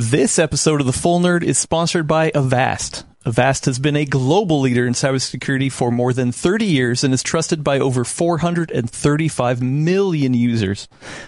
This episode of The Full Nerd is sponsored by Avast. Avast has been a global leader in cybersecurity for more than 30 years and is trusted by over 435 million users.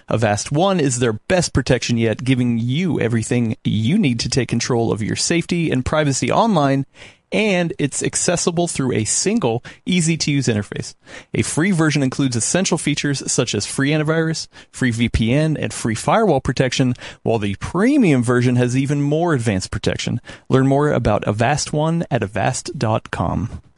Avast One is their best protection yet, giving you everything you need to take control of your safety and privacy online and it's accessible through a single, easy to use interface. A free version includes essential features such as free antivirus, free VPN, and free firewall protection, while the premium version has even more advanced protection. Learn more about Avast One at avast.com.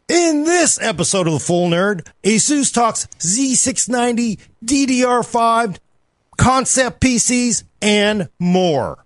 In this episode of The Full Nerd, Asus talks Z690, DDR5, concept PCs, and more.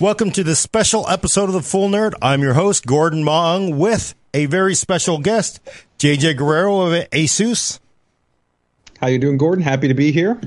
Welcome to this special episode of The Full Nerd. I'm your host, Gordon Ung, with a very special guest, JJ Guerrero of Asus. How you doing, Gordon? Happy to be here.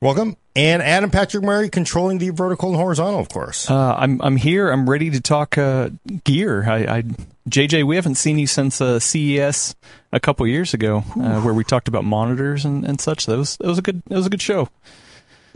Welcome. And Adam Patrick Murray controlling the vertical and horizontal, of course. Uh, I'm I'm here. I'm ready to talk uh, gear. I, I, JJ, we haven't seen you since uh, CES a couple years ago, uh, where we talked about monitors and, and such. That was that was a good that was a good show.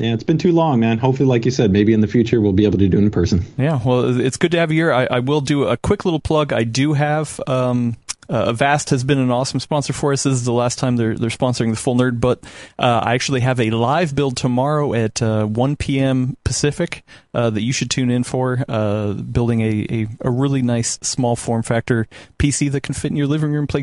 Yeah, it's been too long, man. Hopefully, like you said, maybe in the future we'll be able to do it in person. Yeah, well, it's good to have you here. I, I will do a quick little plug. I do have um, uh, Avast has been an awesome sponsor for us. This is the last time they're they're sponsoring the Full Nerd, but uh, I actually have a live build tomorrow at uh, 1 p.m. Pacific uh, that you should tune in for. Uh, building a, a, a really nice small form factor PC that can fit in your living room, play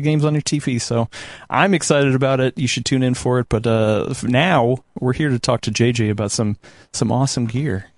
games on your TV. So I'm excited about it. You should tune in for it. But uh, now we're here to talk to JJ about some some awesome gear.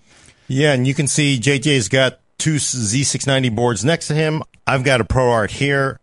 Yeah, and you can see JJ's got two Z690 boards next to him. I've got a ProArt here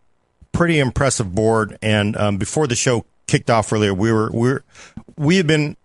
pretty impressive board. And um, before the show kicked off earlier, we were we we had been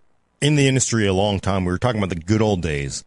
in the industry a long time. We were talking about the good old days.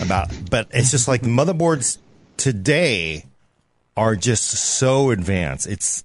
About, but it's just like the motherboards today are just so advanced. It's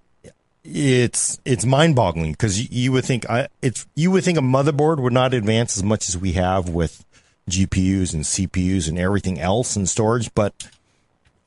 it's it's mind boggling because you, you, would think I, it's you would think a motherboard would not advance as much as we have with GPUs and CPUs and everything else in storage, but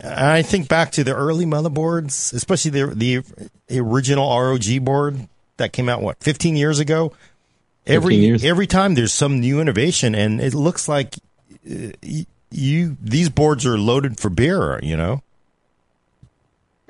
I think back to the early motherboards, especially the the original ROG board that came out what 15 years ago. Every years. every time there's some new innovation, and it looks like uh, you these boards are loaded for beer. You know.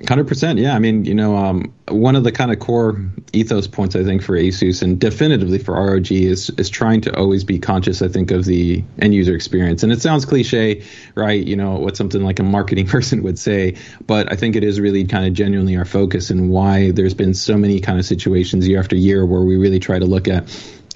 Hundred percent, yeah. I mean, you know, um, one of the kind of core ethos points I think for ASUS and definitively for ROG is is trying to always be conscious. I think of the end user experience, and it sounds cliche, right? You know, what something like a marketing person would say, but I think it is really kind of genuinely our focus and why there's been so many kind of situations year after year where we really try to look at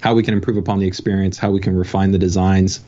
how we can improve upon the experience, how we can refine the designs,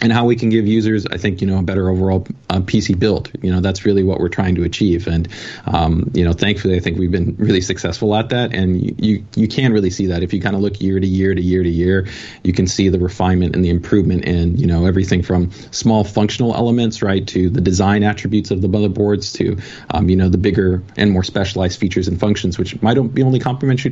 and how we can give users, I think, you know, a better overall uh, PC build. You know, that's really what we're trying to achieve. And, um, you know, thankfully, I think we've been really successful at that. And you, you, you can really see that if you kind of look year to year to year to year, you can see the refinement and the improvement in, you know, everything from small functional elements, right, to the design attributes of the motherboards to, um, you know, the bigger and more specialized features and functions, which might be only complementary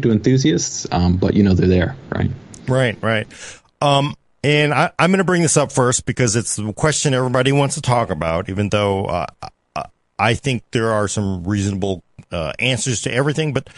to enthusiasts, um, but, you know, they're there, right? Right, right. Um, and I, am going to bring this up first because it's the question everybody wants to talk about, even though uh, I think there are some reasonable uh, answers to everything. But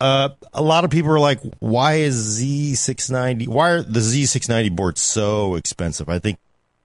uh, a lot of people are like, why is Z690, why are the Z690 boards so expensive? I think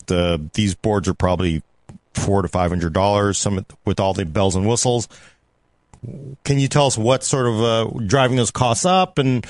the these boards are probably four to five hundred dollars, some with all the bells and whistles. Can you tell us what sort of uh, driving those costs up and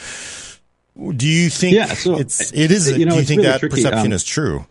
do you think yeah, so it's it is you know, do you think really that tricky. perception um, is true?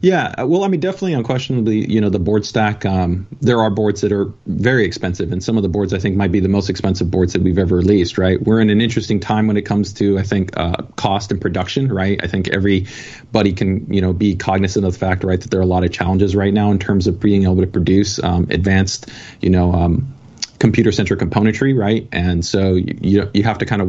Yeah, well, I mean, definitely, unquestionably, you know, the board stack. Um, there are boards that are very expensive, and some of the boards I think might be the most expensive boards that we've ever released. Right, we're in an interesting time when it comes to, I think, uh, cost and production. Right, I think everybody can, you know, be cognizant of the fact, right, that there are a lot of challenges right now in terms of being able to produce um, advanced, you know, um, computer centric componentry, right? And so you you have to kind of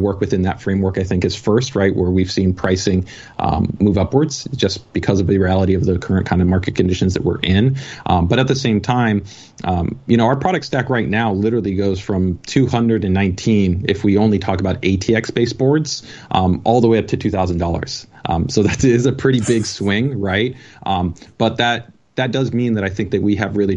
work within that framework. I think is first, right, where we've seen pricing um, move upwards just because of the reality of the current kind of market conditions that we're in. Um, but at the same time, um, you know, our product stack right now literally goes from 219 if we only talk about ATX based boards, um, all the way up to two thousand dollars. Um, so that is a pretty big swing, right? Um, but that that does mean that I think that we have really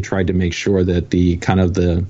tried to make sure that the kind of the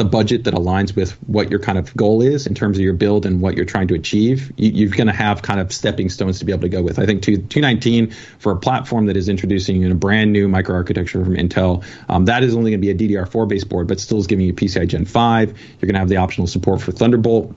the budget that aligns with what your kind of goal is in terms of your build and what you're trying to achieve, you, are going to have kind of stepping stones to be able to go with. I think 219 for a platform that is introducing a brand new microarchitecture from Intel, um, that is only going to be a DDR4 based board, but still is giving you PCI Gen 5. You're going to have the optional support for Thunderbolt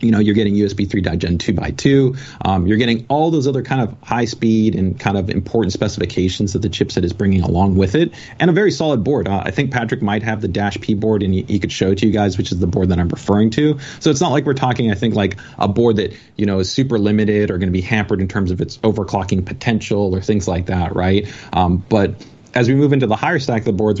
you know, you're getting USB 3.Gen 2 by 2. Um, you're getting all those other kind of high speed and kind of important specifications that the chipset is bringing along with it, and a very solid board. Uh, I think Patrick might have the Dash P board, and he, he, could show it to you guys, which is the board that I'm referring to. So it's not like we're talking, I think, like a board that you know is super limited or going to be hampered in terms of its overclocking potential or things like that, right? Um, but as we move into the higher stack of the boards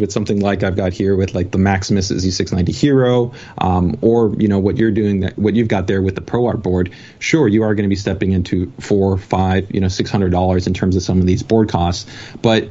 with something like I've got here with like the Maximus Z690 Hero, um, or you know what you're doing that what you've got there with the ProArt board, sure you are going to be stepping into four, five, you know, six hundred dollars in terms of some of these board costs, but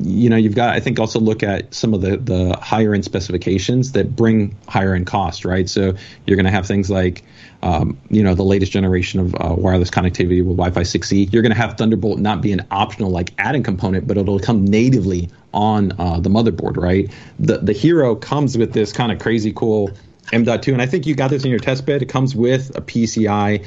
you know you've got I think also look at some of the the higher end specifications that bring higher end cost, right? So you're going to have things like um, you know the latest generation of uh, wireless connectivity with Wi-Fi 6E. You're going to have Thunderbolt not be an optional like adding component, but it'll come natively on uh, the motherboard, right? The the Hero comes with this kind of crazy cool M.2, and I think you got this in your test bed. It comes with a PCI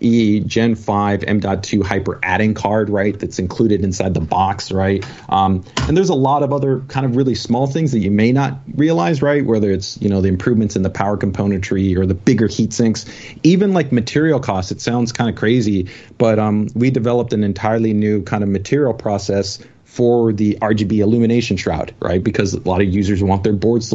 E Gen 5 M.2 hyper adding card, right? That's included inside the box, right? Um, and there's a lot of other kind of really small things that you may not realize, right? Whether it's you know the improvements in the power componentry or the bigger heat sinks, even like material costs. It sounds kind of crazy, but um, we developed an entirely new kind of material process for the RGB illumination shroud, right? Because a lot of users want their boards to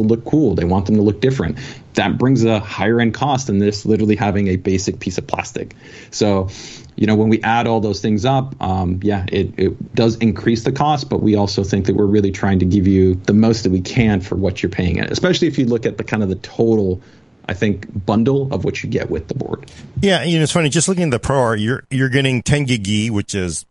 look cool. They want them to look different. That brings a higher end cost than this literally having a basic piece of plastic. So, you know, when we add all those things up, um, yeah, it, it does increase the cost, but we also think that we're really trying to give you the most that we can for what you're paying, it, especially if you look at the kind of the total I think bundle of what you get with the board. Yeah, you know, it's funny. Just looking at the Pro you're you're getting 10 gig E, which is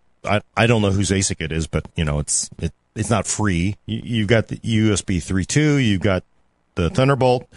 I, I don't know whose ASIC it is, but you know, it's, it, it's not free. You, you've got the USB 3.2, you've got the Thunderbolt,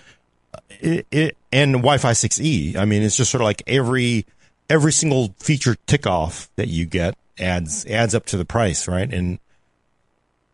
it, it, and Wi-Fi 6E. I mean, it's just sort of like every, every single feature tick off that you get adds, adds up to the price, right? And,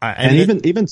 I, and, and even, even,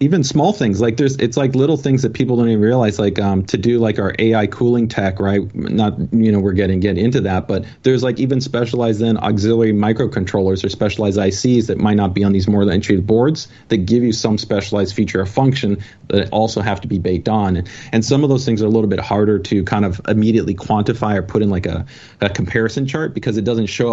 even small things like there's it's like little things that people don't even realize like um, to do like our ai cooling tech right? Not you know we're getting get into that but there's like even specialized then auxiliary microcontrollers or specialized ics that might not be on these more entry boards that give you some specialized feature or function that also have to be baked on. And some of those things are a little bit harder to kind of immediately quantify or put in like a, a comparison chart because it doesn't show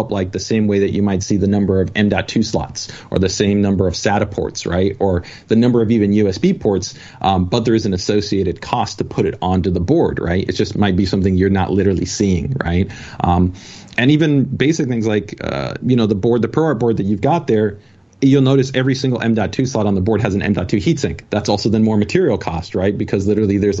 up like the same way that you might see the number of m.2 slots or the same number of SATA ports right? Or the number of even USB ports, um, but there is an associated cost to put it onto the board, right? It just might be something you're not literally seeing, right? Um, and even basic things like, uh, you know, the board, the ProArt board that you've got there, you'll notice every single M.2 slot on the board has an M.2 heatsink. That's also then more material cost, right? Because literally there's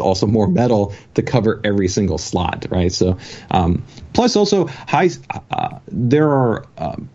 also more metal to cover every single slot, right? So, um, plus also high, uh, there are, um,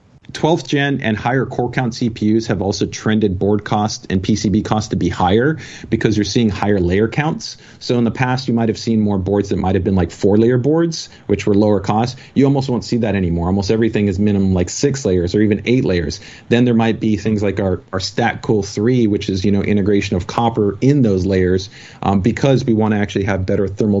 12th gen and higher core count CPUs have also trended board cost and PCB cost to be higher because you're seeing higher layer counts. So in the past, you might have seen more boards that might have been like four layer boards, which were lower cost. You almost won't see that anymore. Almost everything is minimum like six layers or even eight layers. Then there might be things like our, our Stack Cool 3, which is, you know, integration of copper in those layers um, because we want to actually have better thermal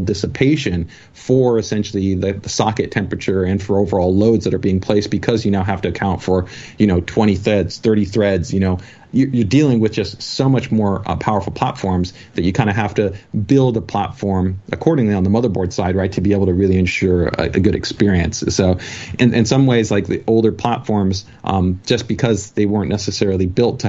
dissipation for essentially the, the socket temperature and for overall loads that are being placed because you now have to account for you know 20 threads 30 threads you know you're dealing with just so much more uh, powerful platforms that you kind of have to build a platform accordingly on the motherboard side, right, to be able to really ensure a, a good experience. So, in, in some ways, like the older platforms, um, just because they weren't necessarily built to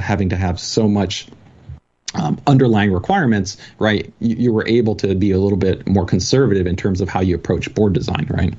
having to have so much um, underlying requirements, right, you, you, were able to be a little bit more conservative in terms of how you approach board design, right?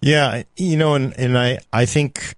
Yeah, you know, and and I I think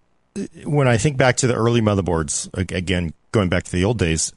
when I think back to the early motherboards, again, going back to the old days,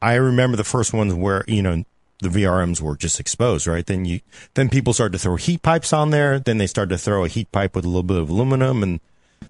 I remember the first ones where, you know, the VRMs were just exposed, right? Then you, then people started to throw heat pipes on there. Then they started to throw a heat pipe with a little bit of aluminum and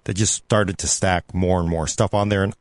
they just started to stack more and more stuff on there. And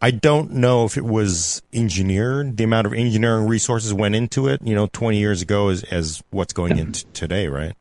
I don't know if it was engineered, the amount of engineering resources went into it, you know, 20 years ago as, as what's going into today, right?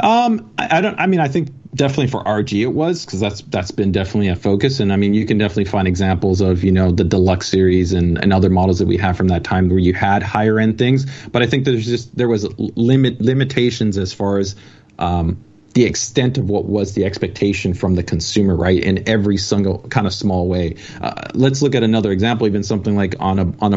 Um, I, I don't. I mean, I think definitely for ROG it was because that's that's been definitely a focus and I mean you can definitely find examples of you know the deluxe series and, and other models that we have from that time where you had higher end things but I think there's just there was limit limitations as far as um, the extent of what was the expectation from the consumer, right? In every single kind of small way. Uh, let's look at another example, even something like on a on a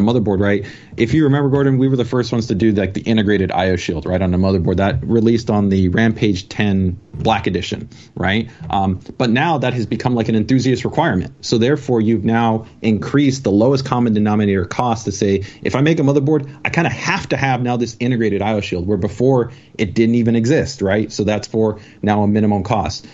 motherboard, right? If you remember, Gordon, we were the first ones to do like the integrated IO shield, right, on a motherboard that released on the Rampage 10 Black Edition, right? Um, but now that has become like an enthusiast requirement. So therefore, you've now increased the lowest common denominator cost to say, if I make a motherboard, I kind of have to have now this integrated IO shield, where before it didn't even exist, right? So that's for now a minimum cost.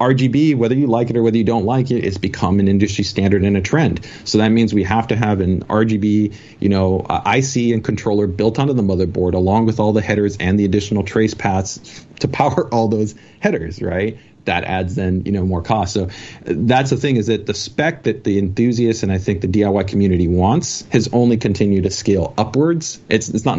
RGB, whether you like it or whether you don't like it, it's become an industry standard and a trend. So that means we have to have an RGB, you know, IC and controller built onto the motherboard, along with all the headers and the additional trace paths to power all those headers, right? That adds then you know more cost. So that's the thing is that the spec that the enthusiasts and I think the DIY community wants has only continued to scale upwards. It's it's not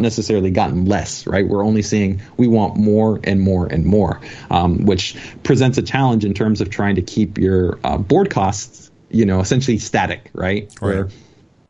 necessarily gotten less, right? We're only seeing we want more and more and more, um, which presents a challenge in terms of trying to keep your uh, board costs you know essentially static, right? right. Where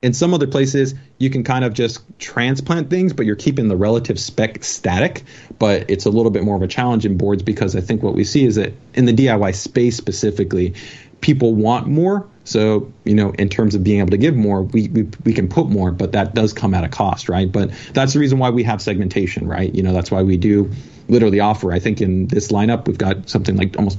in some other places, you can kind of just transplant things, but you're keeping the relative spec static. But it's a little bit more of a challenge in boards because I think what we see is that in the DIY space specifically, people want more. So, you know, in terms of being able to give more, we, we, we can put more, but that does come at a cost, right? But that's the reason why we have segmentation, right? You know, that's why we do literally offer. I think in this lineup, we've got something like almost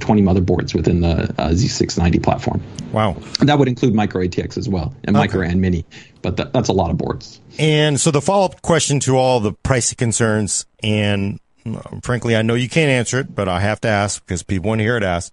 20 motherboards within the uh, Z690 platform. Wow. And that would include micro ATX as well, and okay. micro and mini. But that, that's a lot of boards. And so the follow up question to all the pricing concerns, and uh, frankly, I know you can't answer it, but I have to ask because people want to hear it asked.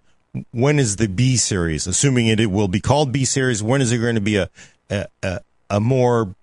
When is the B series? Assuming it, it will be called B series, when is it going to be a a, a, a more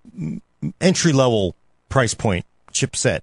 entry level price point chipset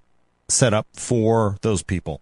set up for those people.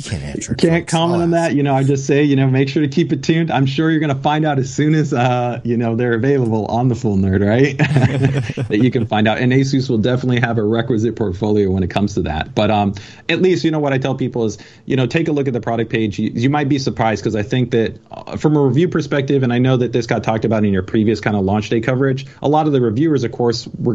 You can't answer. Can't comment on that. You know, I just say, you know, make sure to keep it tuned. I'm sure you're going to find out as soon as, uh, you know, they're available on the Full Nerd, right? that you can find out. And Asus will definitely have a requisite portfolio when it comes to that. But um, at least, you know, what I tell people is, you know, take a look at the product page. You, you might be surprised because I think that uh, from a review perspective, and I know that this got talked about in your previous kind of launch day coverage, a lot of the reviewers, of course, were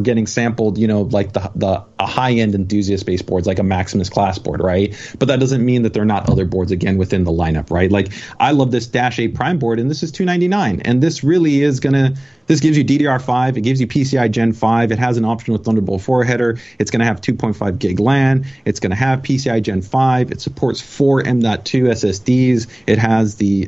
getting sampled, you know, like the the high end enthusiast based boards, like a Maximus class board, right? But that doesn't mean that they're not other boards again within the lineup, right? Like I love this Dash A Prime board, and this is 299, and this really is gonna. This gives you DDR5. It gives you PCI Gen 5. It has an option with Thunderbolt 4 header. It's to have 2.5 gig LAN. It's to have PCI Gen 5. It supports four M.2 SSDs. It has the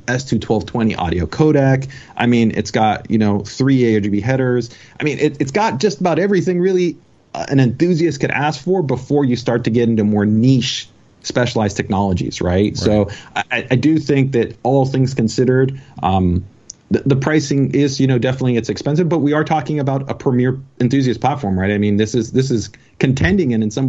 S21220 audio codec. I mean, it's got you know three ARGB headers. I mean, it, it's got just about everything really uh, an enthusiast could ask for before you start to get into more niche specialized technologies, right? right. So I, I, do think that all things considered, um, the, the, pricing is, you know, definitely it's expensive, but we are talking about a premier enthusiast platform, right? I mean, this is this is contending and in some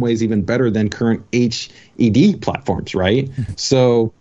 ways even better than current HED platforms, right? So,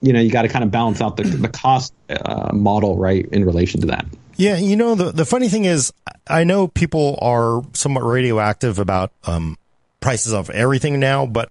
you know, you got to kind of balance out the, the cost uh, model, right, in relation to that. Yeah, you know the the funny thing is, I know people are somewhat radioactive about um, prices of everything now, but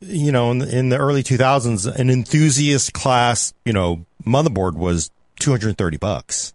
you know, in the, in the early 2000s, an enthusiast class, you know, motherboard was 230 bucks.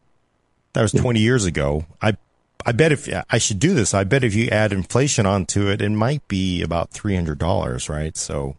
That was 20 years ago. I, I bet if I should do this, I bet if you add inflation onto it, it might be about $300, right? So,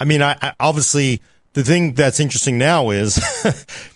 I mean, I, I obviously the thing that's interesting now is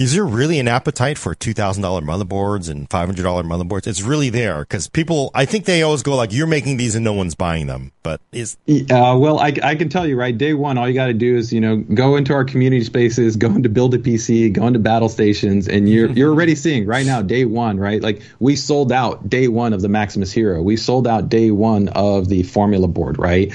Is there really an appetite for $2,000 motherboards and $500 motherboards? It's really there because people, I think they always go like, you're making these and no one's buying them. But is. Uh, well, I, I can tell you, right? Day one, all you got to do is, you know, go into our community spaces, go into Build a PC, go into battle stations, and you're, you're already seeing right now, day one, right? Like we sold out day one of the Maximus Hero. We sold out day one of the Formula board, right?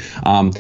Um,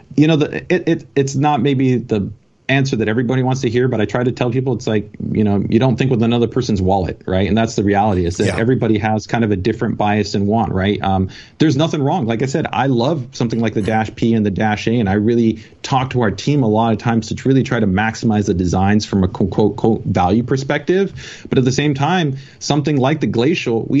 you know, the, it, it, it's not maybe the answer that everybody wants to hear, but I try to tell people it's like, you know, you don't think with another person's wallet, right? And that's the reality is that yeah. everybody has kind of a different bias and want, right? Um, there's nothing wrong. Like I said, I love something like the Dash P and the Dash A, and I really talk to our team a lot of times to really try to maximize the designs from a quote, quote, quote value perspective. But at the same time, something like the Glacial, we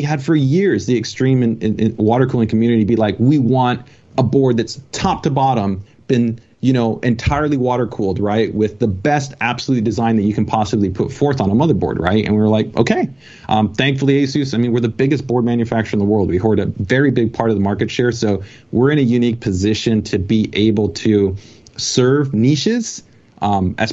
had for years the extreme in, in, in water cooling community be like, we want a board that's top to bottom been you know, entirely water cooled, right, with the best absolute design that you can possibly put forth on a motherboard, right? And we were like, okay. Um, thankfully, Asus, I mean, we're the biggest board manufacturer in the world. We hold a very big part of the market share, so we're in a unique position to be able to serve niches um, as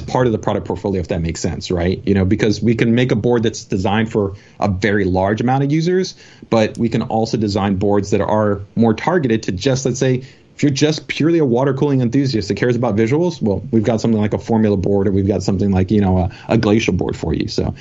part of the product portfolio, if that makes sense, right? You know, because we can make a board that's designed for a very large amount of users, but we can also design boards that are more targeted to just, let's say, if you're just purely a water cooling enthusiast that cares about visuals, well, we've got something like a formula board, or we've got something like you know a, a glacial board for you. So.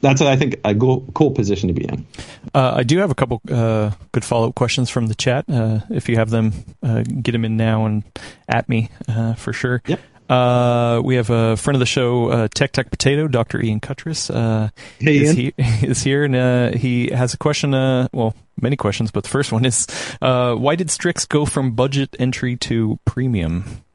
That's I think a cool, cool position to be in. Uh, I do have a couple uh, good follow up questions from the chat. Uh, if you have them, uh, get them in now and at me uh, for sure. Yep. Uh, we have a friend of the show, uh, Tech Tech Potato, Dr. Ian Cutress. Uh, hey, is, He, is here, and uh, he has a question. Uh, well, many questions, but the first one is, uh, why did Strix go from budget entry to premium?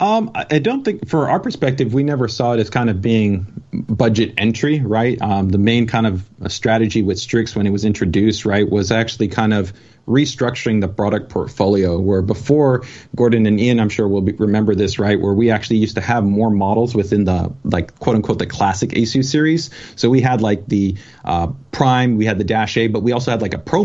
Um, I don't think, for our perspective, we never saw it as kind of being budget entry, right? Um, the main kind of strategy with Strix when it was introduced, right, was actually kind of restructuring the product portfolio where before Gordon and Ian, I'm sure will be, remember this, right? Where we actually used to have more models within the like quote unquote the classic ASUS series. So we had like the uh, Prime, we had the Dash A, but we also had like a Pro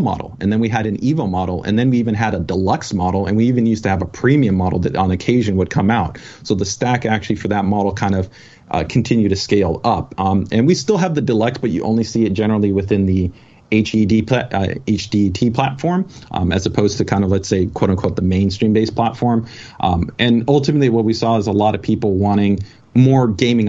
model, and then we had an Evo model, and then we even had a Deluxe model, and we even used to have a Premium model that on occasion would come out. So the stack actually for that model kind of uh, continue to scale up. Um, and we still have the Deluxe, but you only see it generally within the HED uh, HDT platform, um, as opposed to kind of let's say quote unquote the mainstream based platform. Um, and ultimately, what we saw is a lot of people wanting more gaming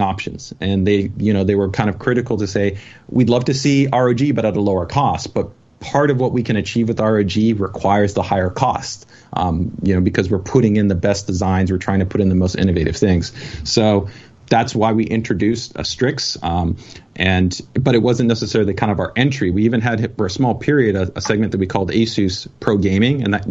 options, and they you know they were kind of critical to say we'd love to see ROG but at a lower cost, but part of what we can achieve with ROG requires the higher cost. Um, you know, because we're putting in the best designs, we're trying to put in the most innovative things. So that's why we introduced a Strix. Um, and but it wasn't necessarily kind of our entry. We even had for a small period a, a segment that we called ASUS Pro Gaming, and that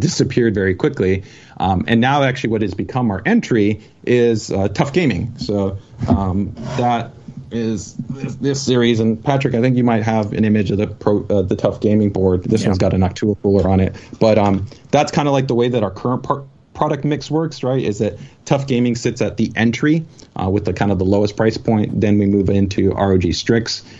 disappeared very quickly. Um, and now, actually, what has become our entry is uh, Tough Gaming. So um, that is this, this, series. And Patrick, I think you might have an image of the pro, uh, the Tough Gaming board. This yeah. one's got an Noctua cooler on it, but um, that's kind of like the way that our current part product mix works, right? Is that Tough Gaming sits at the entry uh, with the kind of the lowest price point. Then we move into ROG Strix,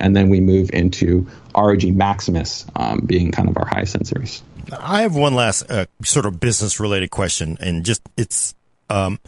and then we move into ROG Maximus, um, being kind of our highest end series. I have one last uh, sort of business related question, and just it's um,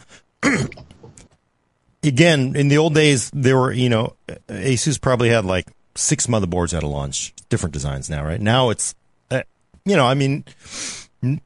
again in the old days there were you know Asus probably had like six motherboards at a launch, different designs now, right? Now it's uh, you know I mean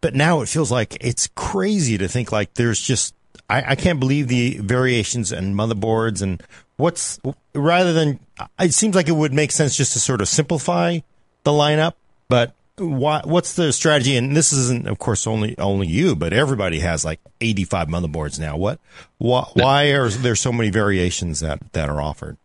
but now it feels like it's crazy to think like there's just I, I can't believe the variations and motherboards and what's rather than it seems like it would make sense just to sort of simplify the lineup, but why, what's the strategy? And this isn't, of course, only only you, but everybody has like 85 motherboards now. What, why, why are there so many variations that that are offered?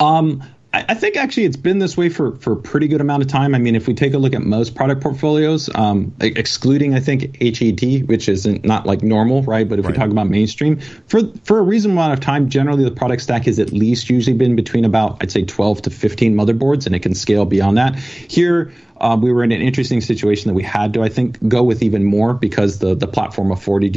Um, I think actually it's been this way for for a pretty good amount of time. I mean, if we take a look at most product portfolios, um, excluding I think HED, which is not not like normal, right? But if right. we talk about mainstream, for for a reasonable amount of time, generally the product stack has at least usually been between about I'd say 12 to 15 motherboards, and it can scale beyond that. Here, uh, we were in an interesting situation that we had to, I think, go with even more because the the platform afforded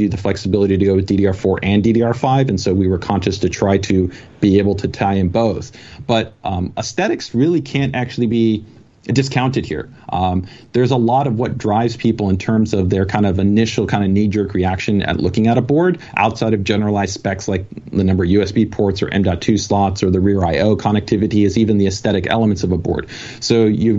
you the flexibility to go with DDR4 and DDR5, and so we were conscious to try to be able to tie in both. But um, aesthetics really can't actually be discounted here. Um, there's a lot of what drives people in terms of their kind of initial kind of knee jerk reaction at looking at a board outside of generalized specs like the number of USB ports or M.2 slots or the rear I/O connectivity is even the aesthetic elements of a board. So you've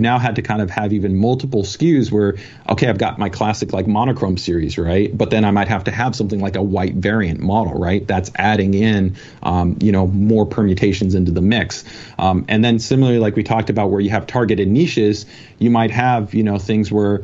now had to kind of have even multiple SKUs where okay, I've got my classic like monochrome series, right? But then I might have to have something like a white variant model, right? That's adding in um, you know more permutations into the mix. Um, and then similarly, like we talked about, where you have targeted niches, you might have you know things where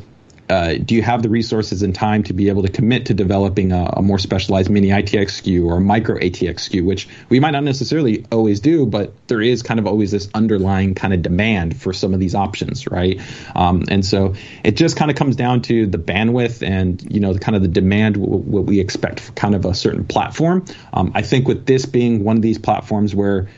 uh, do you have the resources and time to be able to commit to developing a, a, more specialized mini ITX SKU or a micro ATX SKU, which we might not necessarily always do, but there is kind of always this underlying kind of demand for some of these options, right? Um, and so it just kind of comes down to the bandwidth and you know the kind of the demand w- what we expect for kind of a certain platform. Um, I think with this being one of these platforms where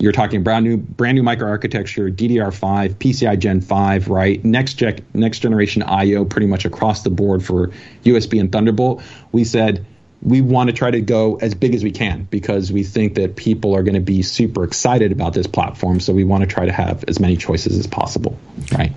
you're talking brand new brand new microarchitecture, DDR5, PCI Gen 5, right? Next gen, next generation IO pretty much across the board for USB and Thunderbolt. We said we want to try to go as big as we can because we think that people are going to be super excited about this platform. So we want to try to have as many choices as possible, right?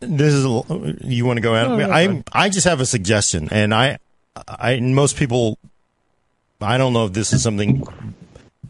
This is you want to go out. I I just have a suggestion, and I I most people I don't know if this is something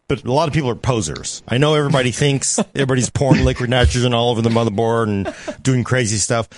but a lot of people are posers. I know everybody thinks everybody's pouring liquid nitrogen all over the motherboard and doing crazy stuff.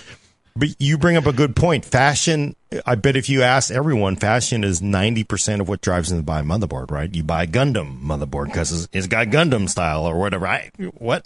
But you bring up a good point. Fashion, I bet if you ask everyone, fashion is 90% of what drives them to buy a motherboard, right? You buy a Gundam motherboard because it's got Gundam style or whatever. I, what?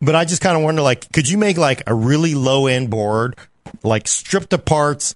but I just kind of wonder, like, could you make like a really low end board, like stripped the parts,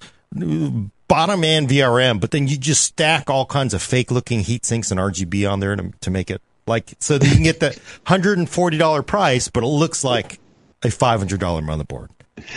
bottom end VRM, but then you just stack all kinds of fake looking heat sinks and RGB on there to, to make it like so that you can get the $140 price, but it looks like a $500 motherboard.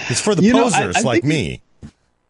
It's for the you posers know, I, I like me.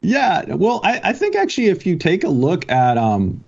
Yeah, well, I, I, think actually, if you take a look at um,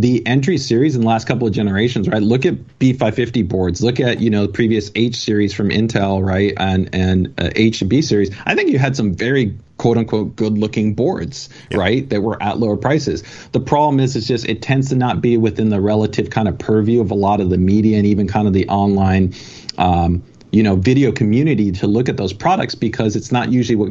the entry series in the last couple of generations, right? Look at B550 boards. Look at you know the previous H series from Intel, right, and and uh, H and B series. I think you had some very quote unquote good looking boards, yep. right, that were at lower prices. The problem is, it's just it tends to not be within the relative kind of purview of a lot of the media and even kind of the online. Um, you know video community to look at those products because it's not usually what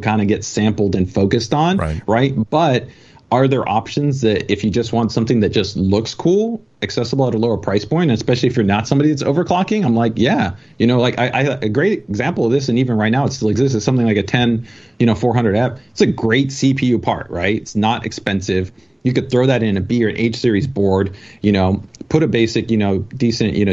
kind of gets sampled and focused on right, right? but are there options that if you just want something that just looks cool accessible at a lower price point especially if you're not somebody that's overclocking? I'm like yeah. You know like I, I, a great example of this and even right now it still exists is something like a 10 you know 400f it's a great cpu part right? It's not expensive. You could throw that in a B or an H series board, you know, put a basic, you know, decent, you know,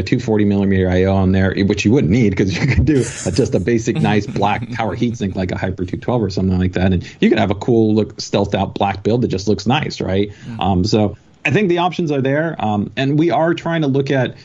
240 millimeter IO on there, which you wouldn't need because you could do just a basic, nice black power heatsink like a Hyper 212 or something like that, and you could have a cool look, stealthed out black build that just looks nice, right? Mm-hmm. Um, so I think the options are there, um, and we are trying to look at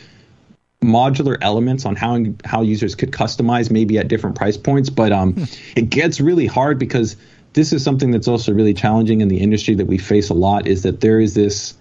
modular elements on how how users could customize maybe at different price points, but um, hmm. it gets really hard because this is something that's also really challenging in the industry that we face a lot is that there is this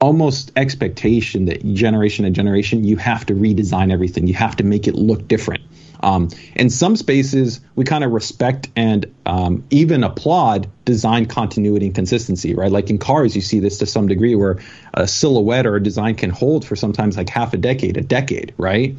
almost expectation that generation to generation you have to redesign everything. You have to make it look different. Um, in some spaces we kind of respect and um, even applaud design continuity and consistency right? Like in cars you see this to some degree where a silhouette or a design can hold for sometimes like half a decade a decade right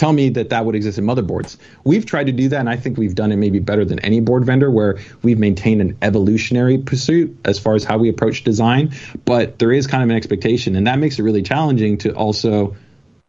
tell me that that would exist in motherboards. We've tried to do that, and I think we've done it maybe better than any board vendor, where we've maintained an evolutionary pursuit as far as how we approach design. But there is kind of an expectation, and that makes it really challenging to also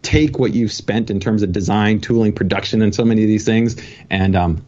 take what you've spent in terms of design, tooling, production, and so many of these things, and um,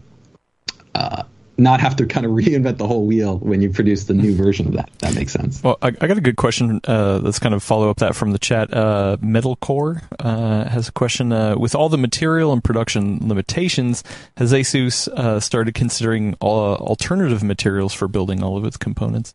uh, not have to kind of reinvent the whole wheel when you produce the new version of that. That makes sense. Well, I, I got a good question. Uh, let's kind of follow up that from the chat. Uh, Metalcore uh, has a question. Uh, with all the material and production limitations, has ASUS uh, started considering uh, alternative materials for building all of its components?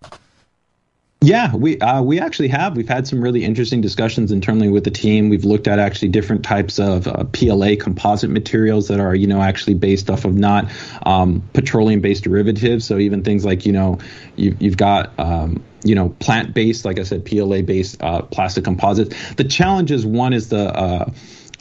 Yeah, we uh, we actually have. We've had some really interesting discussions internally with the team. We've looked at actually different types of uh, PLA composite materials that are, you know, actually based off of not um, petroleum-based derivatives. So even things like, you know, you've, you've got um, you know plant-based, like I said, PLA-based uh, plastic composites. The challenge is one is the uh,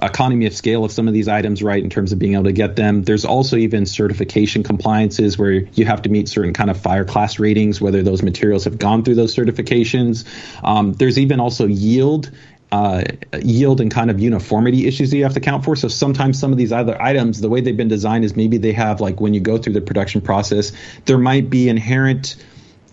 economy of scale of some of these items right in terms of being able to get them there's also even certification compliances where you have to meet certain kind of fire class ratings whether those materials have gone through those certifications um, there's even also yield uh, yield and kind of uniformity issues that you have to account for. So sometimes some of these other items, the way they've been designed is maybe they have like when you go through the production process, there might be inherent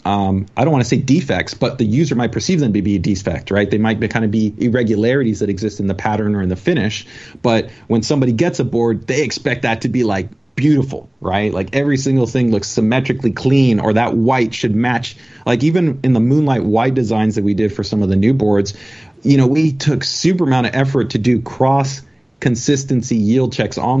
um, I don't want to say defects, but the user might perceive them to be a defect, right? They might be, kind of be irregularities that exist in the pattern or in the finish. But when somebody gets a board, they expect that to be like beautiful, right? Like every single thing looks symmetrically clean, or that white should match. Like even in the Moonlight white designs that we did for some of the new boards, you know, we took super amount of effort to do cross consistency yield checks on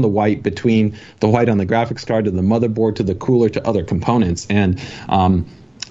the white between the white on the graphics card to the motherboard to the cooler to other components and um,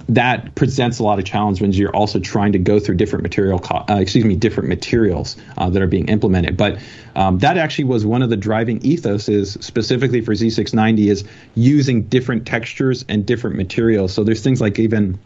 that presents a lot of challenge when you're also trying to go through different material, uh, excuse me, different materials uh, that are being implemented. But um, that actually was one of the driving ethos is specifically for Z690 is using different textures and different materials. So there's things like even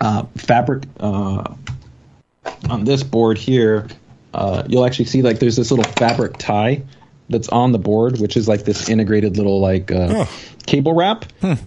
uh, fabric uh, on this board here. Uh, you'll actually see like there's this little fabric tie that's on the board, which is like this integrated little like uh, cable wrap,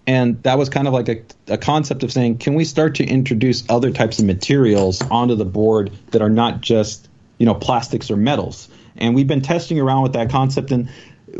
and that was kind of like a, a concept of saying, can we start to introduce other types of materials onto the board that are not just you know plastics or metals? And we've been testing around with that concept and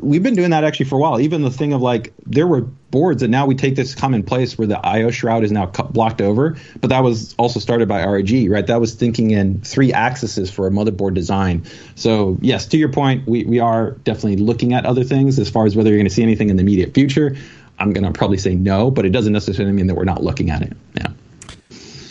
we've been doing that actually for a while. Even the thing of like there were boards that now we take this common place where the IO shroud is now blocked over, but that was also started by ROG, right? That was thinking in three axes for a motherboard design. So yes, to your point, we, we are definitely looking at other things as far as whether you're going to see anything in the immediate future. I'm going to probably say no, but it doesn't necessarily mean that we're not looking at it. Yeah.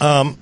Um,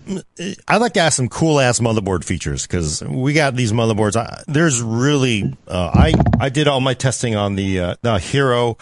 I'd like to ask some cool ass motherboard features because we got these motherboards. I, there's really, uh, I I did all my testing on the uh, the Hero.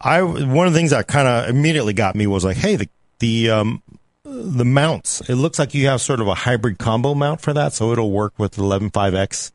I one of the things that kind of immediately got me was like, hey, the the um the mounts. It looks like you have sort of a hybrid combo mount for that, so it'll work with the 115X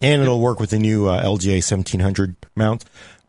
and it'll work with the new uh, LGA 1700 mount.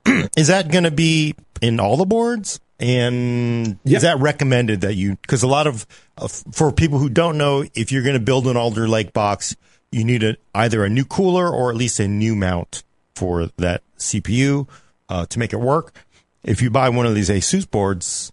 Is that going to be in all the boards? And is that recommended that you, cause a lot of, uh, for people who don't know, if you're going to build an Alder Lake box, you need a, either a new cooler or at least a new mount for that CPU, uh, to make it work. If you buy one of these Asus boards,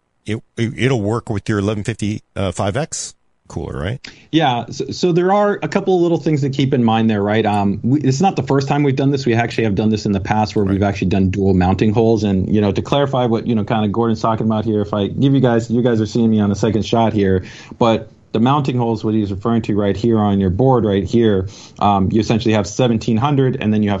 it, it it'll work with your 1150 uh, 5X cooler, right? Yeah, so, so there are a couple of little things to keep in mind there, right? Um, we, it's not the first time we've done this. We actually have done this in the past where we've actually done dual mounting holes. And you know, to clarify what you know, kind of Gordon's talking about here, if I give you guys, you guys are seeing me on the second shot here, but the mounting holes, what he's referring to right here on your board, right here, um, you essentially have 1700 and then you have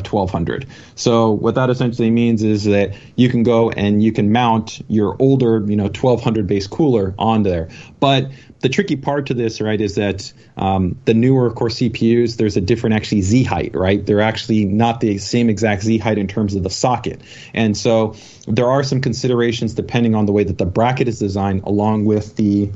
1200. So what that essentially means is that you can go and you can mount your older, you know, 1200 base cooler on there. But the tricky part to this, right, is that um, the newer core CPUs, there's a different actually Z height, right? They're actually not the same exact Z height in terms of the socket. And so there are some considerations depending on the way that the bracket is designed, along with the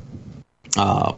uh,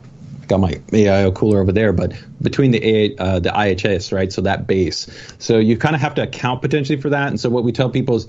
got my AIO cooler over there, but between the A, uh, the IHS, right? So that base. So you kind of have to account potentially for that. And so what we tell people is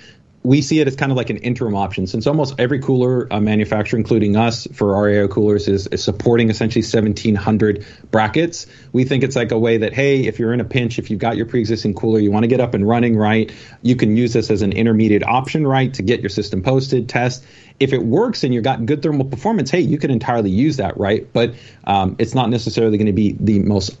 we see it as kind of like an interim option since almost every cooler uh, manufacturer, including us for AIO coolers, is, is supporting essentially 1700 brackets. We think it's like a way that, hey, if you're in a pinch, if you've got your pre existing cooler, you want to get up and running, right? You can use this as an intermediate option, right? To get your system posted, test if it works and you've got good thermal performance, hey, you can entirely use that, right? But um, it's not necessarily going to be the most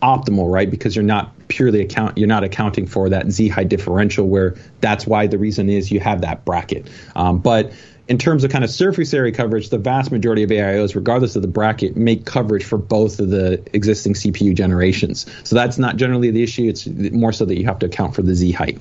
optimal, right? Because you're not purely account you're not accounting for that Z high differential, where that's why the reason is you have that bracket. Um, but in terms of kind of surface area coverage, the vast majority of AIOs, regardless of the bracket, make coverage for both of the existing CPU generations. So that's not generally the issue. It's more so that you have to account for the Z height.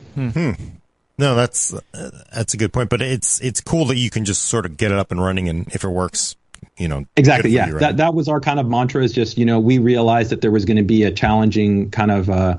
No, that's uh, that's a good point. But it's it's cool that you can just sort of get it up and running, and if it works, you know, Exactly. Yeah. you, right? That that was our kind of mantra. Is just you know we realized that there was going to be a challenging kind of uh,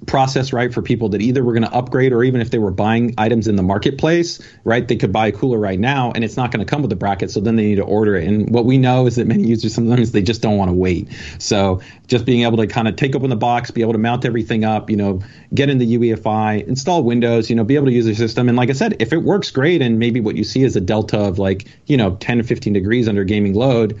process, right, for people that either were going to upgrade or even if they were buying items in the marketplace, right, they could buy a cooler right now and it's not going to come with a bracket, so then they need to order it. And what we know is that many users sometimes they just don't want to wait. So just being able to kind of take open the box, be able to mount everything up, you know, get in the UEFI, install Windows, you know, be able to use the system. And like I said, if it works great and maybe what you see is a delta of like, you know, 10 to 15 degrees under gaming load,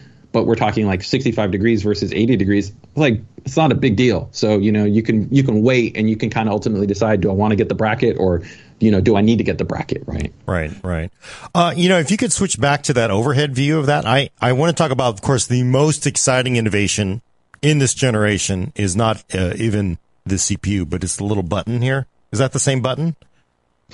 but we're talking like 65 degrees versus 80 degrees like it's not a big deal so you know you can you can wait and you can kind of ultimately decide do i want to get the bracket or you know do i need to get the bracket right Right, right. Uh, you know, if you could switch back to that overhead view of that, I, I want to talk about, of course, the most exciting innovation in this generation is not uh, even the CPU, but it's the little button here. Is that the same button?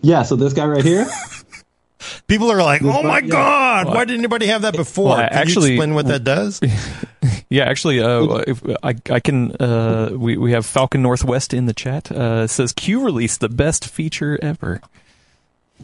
yeah so this guy right here People are like, "Oh my god, why didn't anybody have that before?" Well, Can actually- you explain what that does? Yeah, actually, uh, if I, I can. Uh, we we have Falcon Northwest in the chat. Uh, it says Q release the best feature ever.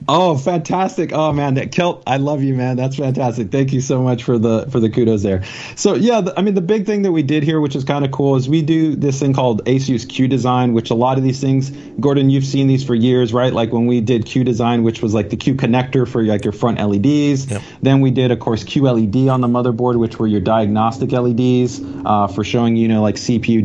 Oh, fantastic! Oh man, that Kelt, I love you, man. That's fantastic. Thank you so much for the for the kudos there. So yeah, the, I mean the big thing that we did here, which is kind of cool, is we do this thing called ASUS Q Design, which a lot of these things, Gordon, you've seen these for years, right? Like when we did Q Design, which was like the Q connector for like your front LEDs. Yep. Then we did, of course, QLED on the motherboard, which were your diagnostic LEDs uh, for showing you know like CPU,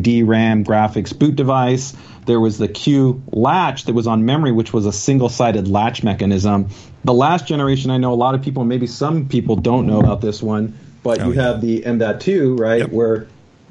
DRAM, graphics, boot device. There was the Q latch that was on memory, which was a single sided latch mechanism. The last generation, I know a lot of people, maybe some people don't know about this one, but Oh, you yeah. have the M.2, right, Yep. where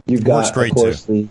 you've got, of course, the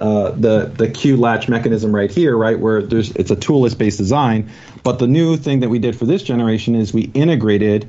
uh, the the Q latch mechanism right here, right where there's it's a toolless based design. But the new thing that we did for this generation is we integrated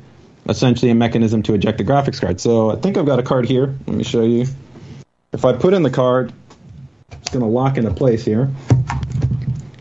essentially a mechanism to eject the graphics card. So I think I've got a card here. Let me show you. If I put in the card, it's going to lock into place here,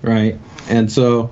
right? And so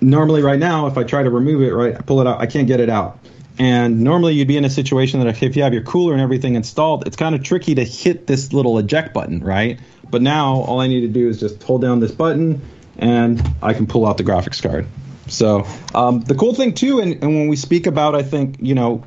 normally right now, if I try to remove it, right, I pull it out, I can't get it out. And normally you'd be in a situation that if you have your cooler and everything installed, it's kind of tricky to hit this little eject button, right? But now all I need to do is just hold down this button and I can pull out the graphics card. So um, the cool thing too, and, and when we speak about, I think you know,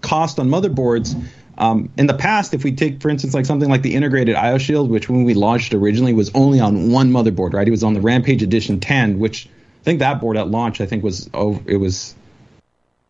cost on motherboards. Um, in the past, if we take, for instance, like something like the integrated IO Shield, which when we launched originally was only on one motherboard, right? It was on the Rampage Edition 10, which I think that board at launch, I think was over, it was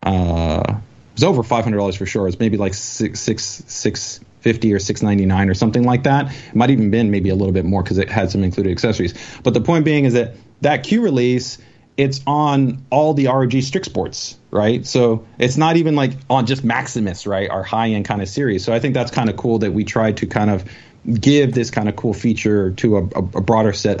uh, it was over five hundred dollars for sure. It's maybe like six six six fifty or six ninety nine or something like that. It might even been maybe a little bit more because it had some included accessories. But the point being is that that Q release it's on all the ROG Strix boards, right? So it's not even like on just Maximus, right? Our high end kind of series. So I think that's kind of cool that we tried to kind of give this kind of cool feature to a, a, broader set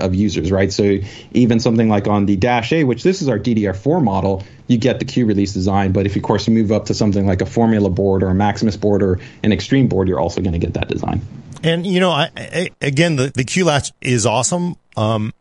of users, right? So even something like on the Dash A, which this is our DDR4 model, you get the Q release design. But if of course you move up to something like a Formula board or a Maximus board or an Extreme board, you're also going to get that design. And you know, I, I, again, the the Q latch is awesome. Um,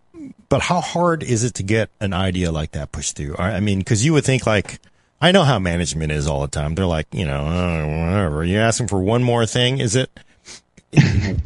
but how hard is it to get an idea like that pushed through? I mean, because you would think like. I know how management is all the time. They're like, you know, oh, whatever. You're asking for one more thing. Is it?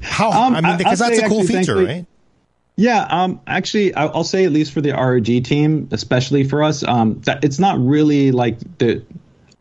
How? Um, I mean, because that's a cool feature, right? Yeah, um, actually, I'll say at least for the ROG team, especially for us, um, that it's not really like the.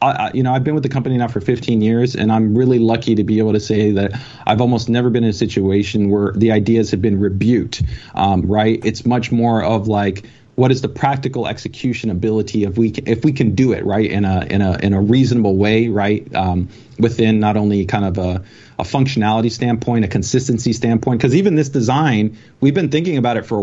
I, you know, I've been with the company now for 15 years, and I'm really lucky to be able to say that I've almost never been in a situation where the ideas have been rebuked. Um, right? It's much more of like what is the practical execution ability if we if we can do it right in a in a in a reasonable way right um, within not only kind of a, a functionality standpoint a consistency standpoint because even this design we've been thinking about it for a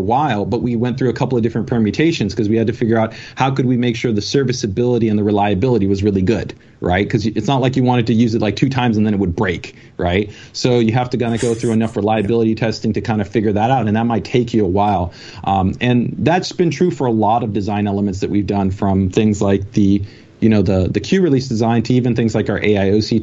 while but we went through a couple of different permutations because we had to figure out how could we make sure the serviceability and the reliability was really good right? Because it's not like you wanted to use it like two times and then it would break right? So you have to kind of go through enough reliability testing to kind of figure that out and that might take you a while. Um, and that's been true for a lot of design elements that we've done from things like the you know the the Q release design to even things like our AIOC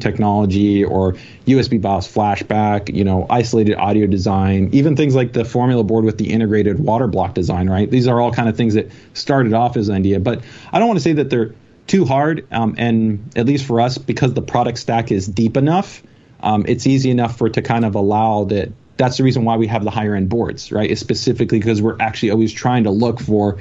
technology or USB BIOS flashback, you know, isolated audio design, even things like the formula board with the integrated water block design, right? These are all kind of things that started off as an idea, but I don't want to say that they're too hard. Um, and at least for us, because the product stack is deep enough, um, it's easy enough for it to kind of allow that. That's the reason why we have the higher end boards, right? Is specifically because we're actually always trying to look for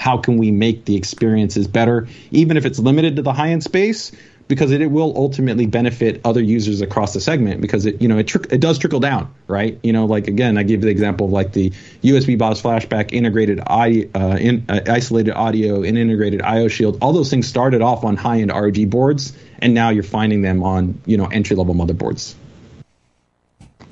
how can we make the experiences better, even if it's limited to the high end space, because it, it, will ultimately benefit other users across the segment because it you know it tr- it does trickle down, right? You know, like again, I give the example of like the USB BIOS flashback, integrated audio, uh, in, uh, isolated audio, and integrated IO Shield. All those things started off on high end ROG boards, and now you're finding them on you know entry level motherboards.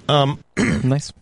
Um, nice.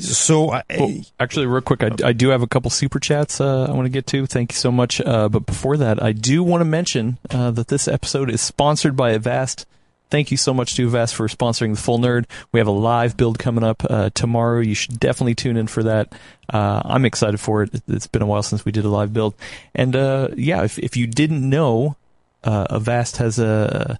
So, I, well, actually, real quick, I, I, do have a couple super chats uh, I want to get to. Thank you so much. Uh, but before that, I do want to mention uh, that this episode is sponsored by Avast. Thank you so much to Avast for sponsoring the Full Nerd. We have a live build coming up uh, tomorrow. You should definitely tune in for that. Uh, I'm excited for it. It's been a while since we did a live build, and uh, yeah, if if you didn't know, uh, Avast has a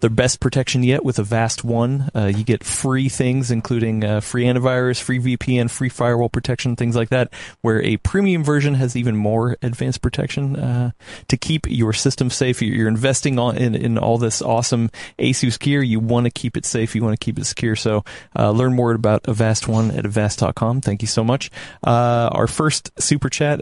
their best protection yet with Avast One. Uh, you get free things, including uh, free antivirus, free VPN, free firewall protection, things like that. Where a premium version has even more advanced protection uh, to keep your system safe. You're investing in, in all this awesome ASUS gear. You want to keep it safe. You want to keep it secure. So uh, learn more about Avast One at avast.com. Thank you so much. Uh, our first super chat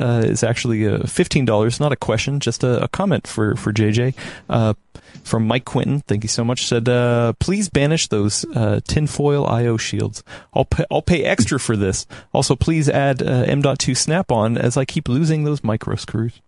is actually fifteen dollars, not a question, just a, a comment for for JJ. Uh, from Mike Quinton, thank you so much. Said, uh, please banish those uh, tinfoil I/O shields. I'll pay, I'll pay extra for this. Also, please add uh, M.2 Snap-on as I keep losing those micro screws.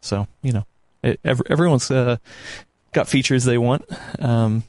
So you know, it, every, everyone's uh, got features they want. Um,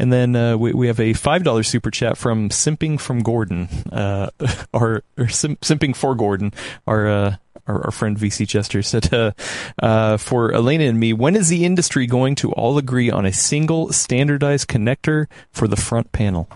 and then uh, we, we have a five dollar super chat from Simping from Gordon, uh, or, or Sim, Simping for Gordon, our uh, our, our friend VC Chester said, uh, uh, for Elena and me, when is the industry going to all agree on a single standardized connector for the front panel?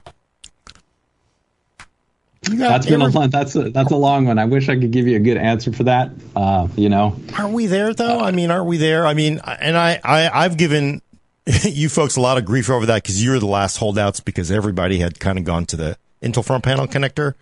That's been a long, that's a that's a long one. I wish I could give you a good answer for that. Uh, you know, aren't we there though? I mean, aren't we there? I mean, and I, I I've given you folks a lot of grief over that because you're the last holdouts because everybody had kind of gone to the Intel front panel connector,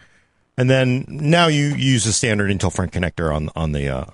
and then now you use a standard Intel front connector on on the uh,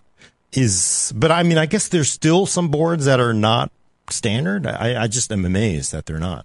is. But I mean, I guess there's still some boards that are not standard. I, I just am amazed that they're not.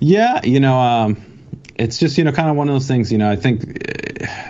Yeah, you know. Um it's just you know kind of one of those things you know i think uh,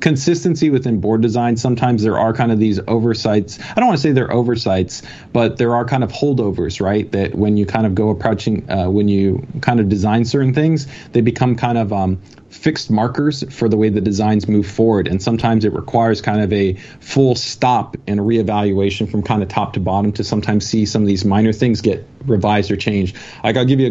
consistency within board design sometimes there are kind of these oversights. I don't want to say they're oversights but there are kind of holdovers right that when you kind of go approaching uh, when you kind of design certain things they become kind of um, fixed markers for the way the designs move forward. And sometimes it requires kind of a full stop and reevaluation from kind of top to bottom to sometimes see some of these minor things get revised or changed. Like i'll give you a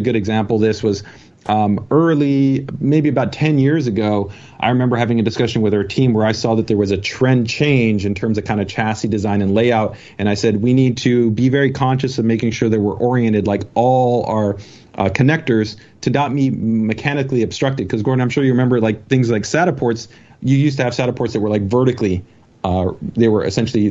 good example. This was um, early, maybe about 10 years ago, I remember having a discussion with our team where I saw that there was a trend change in terms of kind of chassis design and layout. And I said, we need to be very conscious of making sure that we're oriented like all our uh, connectors to not be mechanically obstructed. Because, Gordon, I'm sure you remember like things like SATA ports. You used to have SATA ports that were like vertically uh, they were essentially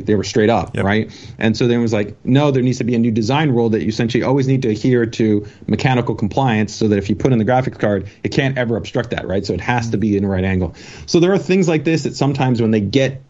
they were straight up, yep. right? And so then it was like, no, there needs to be a new design rule that you essentially always need to adhere to mechanical compliance, so that if you put in the graphics card, it can't ever obstruct that, right? So it has to be in the right angle. So there are things like this that sometimes when they get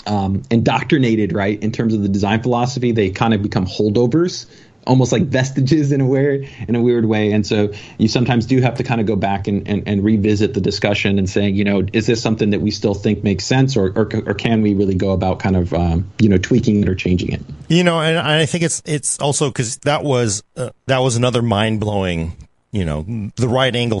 um, indoctrinated, right, in terms of the design philosophy, they kind of become holdovers almost like vestiges in a weird in a weird way. And so you sometimes do have to kind of go back and, and, and, revisit the discussion and saying, you know, is this something that we still think makes sense, or or, or can we really go about kind of um, you know tweaking it or changing it? You know, and I think it's it's also because that was uh, that was another mind blowing. You know, the right angle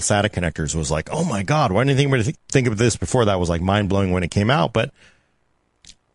SATA connectors was like, oh my god, why didn't anybody think of this before? That was like mind blowing when it came out, but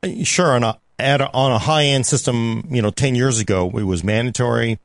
uh, sure, a at a, on a high end system, you know, 10 years ago, it was mandatory.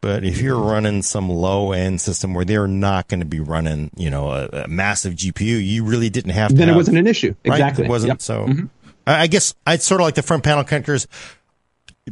But if you're running some low end system where they're not going to be running, you know, a, a, massive GPU, you really didn't have to. Then have, it wasn't an issue. Right? Exactly. It wasn't. Yep. So mm-hmm. I guess I'd sort of like the front panel connectors,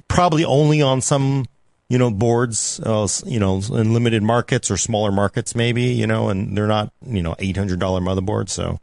probably only on some, you know, boards, uh, you know, in limited markets or smaller markets, maybe, you know, and they're not, you know, $800 motherboards. So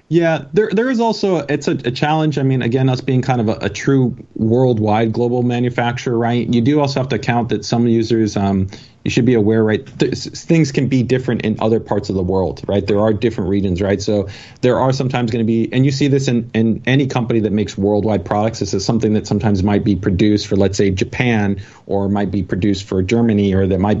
yeah, there there is also it's a, a challenge. I mean, again, us being kind of a, a, true worldwide global manufacturer, right? You do also have to count that some users, um, you should be aware, right? Th- things can be different in other parts of the world, right? There are different regions, right? So there are sometimes going to be, and you see this in, in any company that makes worldwide products. This is something that sometimes might be produced for, let's say, Japan, or might be produced for Germany, or that might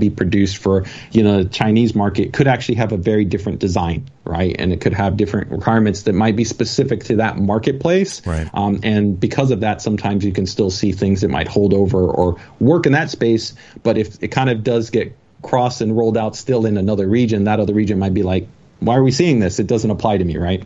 be produced for, you know, the Chinese market. Could actually have a very different design, right? And it could have different requirements that might be specific to that marketplace. Right. Um, and because of that, sometimes you can still see things that might hold over or work in that space. But if it kind of does get crossed and rolled out still in another region, that other region might be like, why are we seeing this? It doesn't apply to me, right?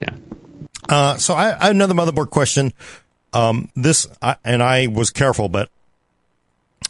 Yeah. Uh, so I, I, have another motherboard question. Um, this I, and I was careful, but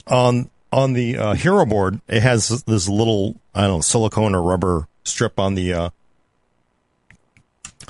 on on the uh, Hero board, it has this little I don't know silicone or rubber strip on the uh,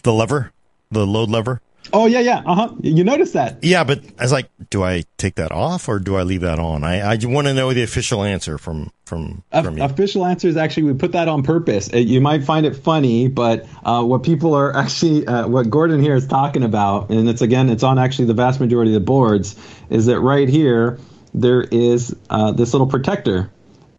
the lever, the load lever. Oh yeah, yeah. Uh huh. You noticed that? Yeah, but I was like, do I take that off or do I leave that on? I I want to know the official answer from from from you. Official answer is actually we put that on purpose. You might find it funny, but uh, what people are actually uh, what Gordon here is talking about, and it's again, it's on actually the vast majority of the boards, is that right here there is uh, this little protector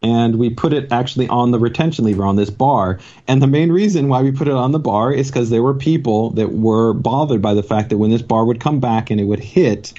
and we put it actually on the retention lever on this bar. And the main reason why we put it on the bar is because there were people that were bothered by the fact that when this bar would come back and it would hit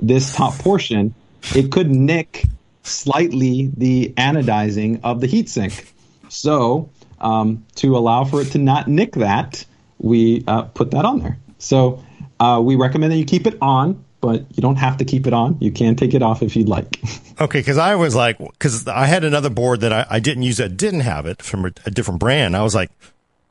this top portion, it could nick slightly the anodizing of the heatsink. So, um, to allow for it to not nick that, we uh, put that on there. So, uh, we recommend that you keep it on but you don't have to keep it on. You can take it off if you'd like. okay, because I was like, because I had another board that I, I, didn't use that didn't have it from a, a, different brand. I was like,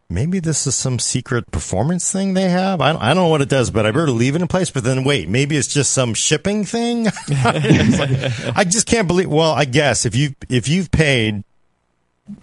maybe this is some secret performance thing they have. I don't, I don't know what it does, but I better leave it in place. But then wait, maybe it's just some shipping thing. like, I just can't believe. Well, I guess if you if you've paid,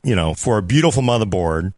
you know, for a beautiful motherboard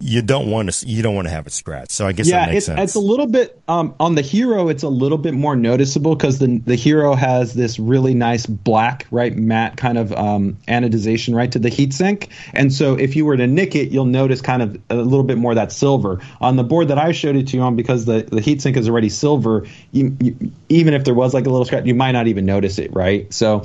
you don't want to you don't want to have it scratched. So I guess yeah, that makes it's, sense. it's a little bit um, on the hero. It's a little bit more noticeable because the the hero has this really nice black, right, matte kind of um, anodization right to the heatsink, and so if you were to nick it, you'll notice kind of a little bit more of that silver on the board that I showed it to you on because the the heatsink is already silver. You, you, even if there was like a little scratch, you might not even notice it, right? So.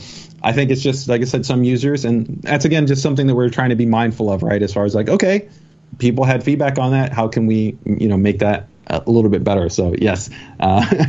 I think it's just like I said, some users, and that's again just something that we're trying to be mindful of, right? As far as like, okay, people had feedback on that. How can we, you know, make that a little bit better? So yes, uh,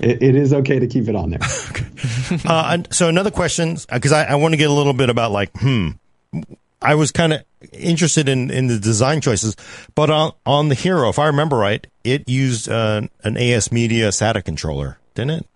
it, it is okay to keep it on there. uh, so another question, because I, I want to get a little bit about like, hmm, I was kind of interested in, in the design choices, but on, on the Hero, if I remember right, it used uh, an ASMedia SATA controller, didn't it?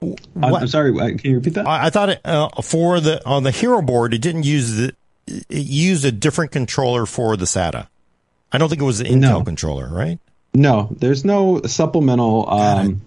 What? I'm sorry. Can you repeat that? I, I thought it, uh, for the on the Hero board, it didn't use the it used a different controller for the SATA. I don't think it was an Intel no. controller, right? No, there's no supplemental um,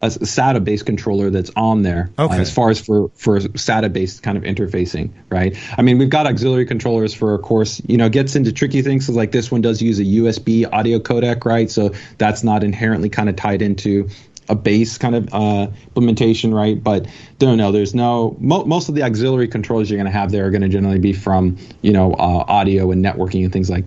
a SATA based controller that's on there okay. uh, as far as for for SATA based kind of interfacing, right? I mean, we've got auxiliary controllers for, of course, you know, gets into tricky things. Like this one does use a USB audio codec, right? So that's not inherently kind of tied into a base kind of uh, implementation, right? But don't know. There's no mo- most of the auxiliary controls you're going to have there are going to generally be from you know uh, audio and networking and things like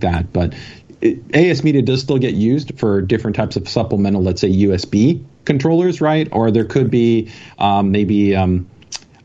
that. But it, ASMedia does still get used for different types of supplemental, let's say USB controllers, right? Or there could be um, maybe um,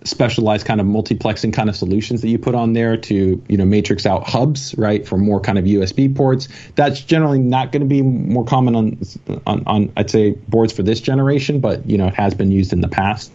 specialized kind of multiplexing kind of solutions that you put on there to you know matrix out hubs right for more kind of USB ports. That's generally not going to be more common on, on on I'd say boards for this generation, but you know it has been used in the past.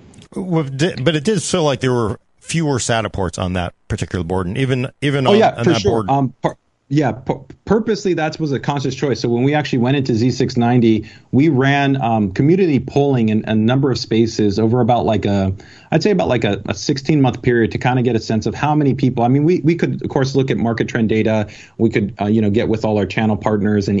But it did feel like there were fewer SATA ports on that particular board, and even even oh on, yeah on for that sure. board. Um, par- yeah, pu- purposely that was a conscious choice. So when we actually went into Z690, we ran um, community polling in a number of spaces over about like a, I'd say about like a, a 16 month period to kind of get a sense of how many people. I mean, we we could of course look at market trend data. We could uh, you know get with all our channel partners and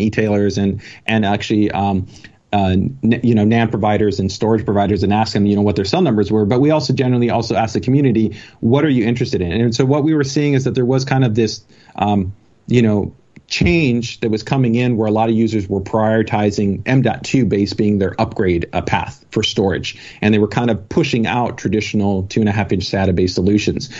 e-tailers and and actually. Um, uh, you know, NAND providers and storage providers and ask them, you know, what their sell numbers were. But we also generally also ask the community, what are you interested in? And so what we were seeing is that there was kind of this, um, you know, change that was coming in where a lot of users were prioritizing M.2 base being their upgrade uh, path for storage. And they were kind of pushing out traditional two and a half inch SATA based solutions.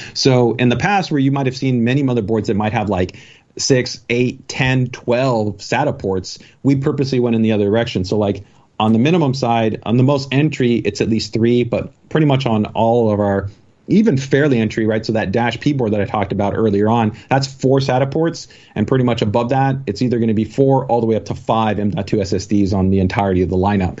So in the past, where you might have seen many motherboards that might have like six, eight, 10, 12 SATA ports, we purposely went in the other direction. So like on the minimum side, on the most entry, it's at least three, but pretty much on all of our even fairly entry, right? So that dash P board that I talked about earlier on, that's four SATA ports, and pretty much above that, it's either going to be four all the way up to five M.2 SSDs on the entirety of the lineup.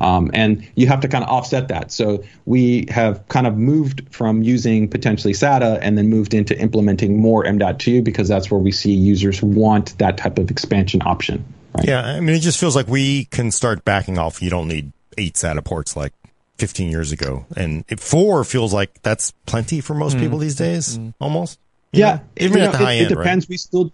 Um, and you have to kind of offset that. So we have kind of moved from using potentially SATA and then moved into implementing more M.2 because that's where we see users want that type of expansion option. Right? Yeah, I mean, it just feels like we can start backing off. You don't need eight SATA ports like 15 years ago. And four feels like that's plenty for most mm. people these days, mm. almost. Yeah, know, even you at the high it, end, it depends. Right? We still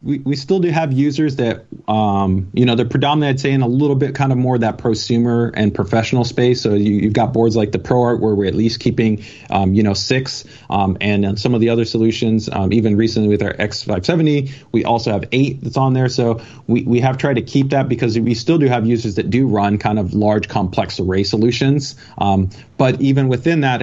we, we still do have users that um you know they're predominantly I'd say in a little bit kind of more that prosumer and professional space. So you, have got boards like the ProArt where we're at least keeping um you know six um and some of the other solutions um, even recently with our X570 we also have eight that's on there. So we we have tried to keep that because we still do have users that do run kind of large complex array solutions. Um, but even within that,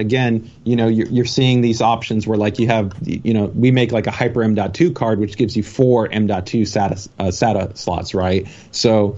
again, you know you're, you're seeing these options where like you have you know we make like a Hyper M.2 card, which gives you four M.2 SATA, uh, SATA slots, right? So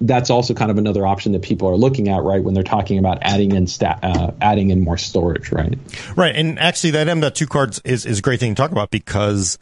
that's also kind of another option that people are looking at, right, when they're talking about adding in sta- uh, adding in more storage, right? Right, and actually, that M.2 card is is a great thing to talk about because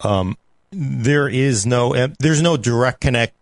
um, there is no there's no direct connect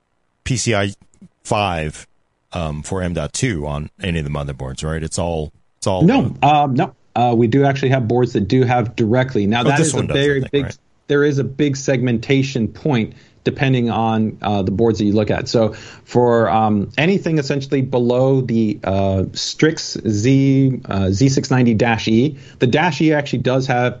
PCI five um, for M.2 on any of the motherboards, right? It's all it's all no, um, no. Uh, we do actually have boards that do have directly. Now oh, that is a very think, big. Right? There is a big segmentation point depending on uh, the boards that you look at. So for um, anything essentially below the uh, Strix Z uh, Z690-E, the Dash E actually does have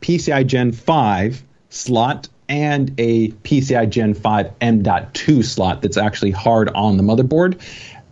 PCI Gen 5 slot and a PCI Gen 5 M.2 slot that's actually hard on the motherboard.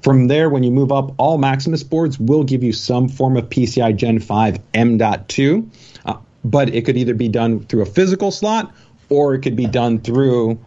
From there, when you move up, all Maximus boards will give you some form of PCI Gen 5 M.2, uh, but it could either be done through a physical slot or it could be done through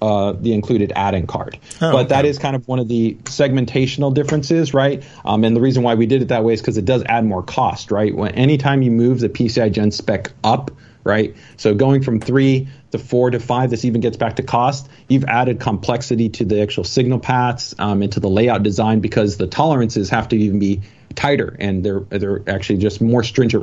uh, the included add-in card. Oh, but okay. that is kind of one of the segmentational differences, right? Um, and the reason why we did it that way is because it does add more cost, right? When anytime you move the PCI Gen spec up, right? So going from three to four to five, this even gets back to cost. You've added complexity to the actual signal paths um, and to the layout design because the tolerances have to even be tighter and they're they're actually just more stringent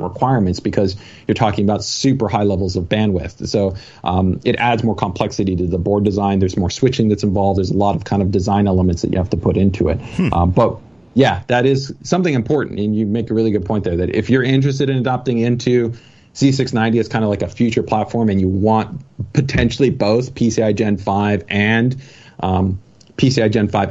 requirements because you're talking about super high levels of bandwidth. So um, it adds more complexity to the board design. There's more switching that's involved. There's a lot of kind of design elements that you have to put into it. Hmm. Um, but yeah, that is something important, and you make a really good point there. That if you're interested in adopting into Z690 is kind of like a future platform, and you want potentially both PCI Gen 5 and um, PCI Gen 5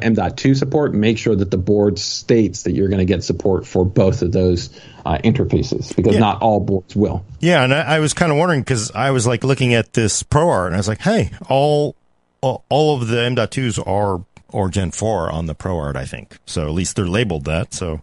M.2 support, make sure that the board states that you're going to get support for both of those uh, interfaces because yeah. not all boards will. Yeah, and I, I was kind of wondering because I was like looking at this ProArt and I was like, hey, all all, all of the M.2s are or Gen 4 on the ProArt, I think. So at least they're labeled that. So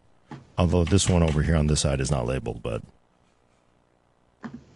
although this one over here on this side is not labeled, but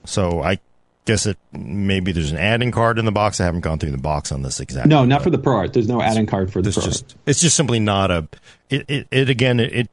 so I guess it maybe there's an add-in card in the box. I haven't gone through the box on this exactly. No, not for the ProArt. There's no add-in card for the ProArt. Just, it's just simply not a. It, it, it again. It, it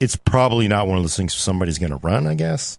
it's probably not one of those things somebody's going to run. I guess.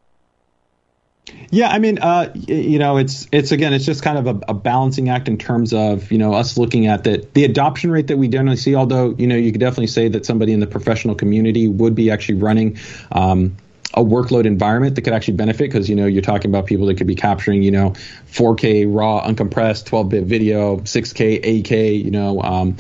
Yeah, I mean, uh, you know, it's it's again, it's just kind of a, a, balancing act in terms of you know us looking at that the adoption rate that we generally see. Although you know, you could definitely say that somebody in the professional community would be actually running. Um, a workload environment that could actually benefit because you know you're talking about people that could be capturing you know 4K raw uncompressed 12-bit video 6K 8K you know um,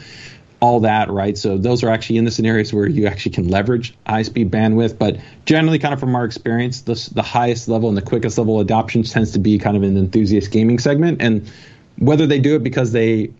all that right? So those are actually in the scenarios where you actually can leverage high speed bandwidth. But generally kind of from our experience the, the highest level and the quickest level adoption tends to be kind of the enthusiast gaming segment. And whether they do it because they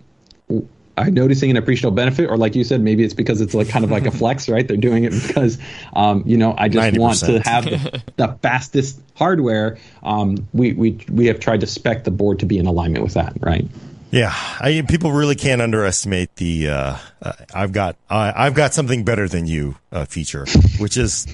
are noticing an appreciable benefit, or like you said, maybe it's because it's like kind of like a flex, right? They're doing it because, um, you know, I just 90%. want to have the, the fastest hardware. Um, we we we have tried to spec the board to be in alignment with that, right? Yeah, I, people really can't underestimate the uh, uh, "I've got I've got something better than you" uh, feature, which is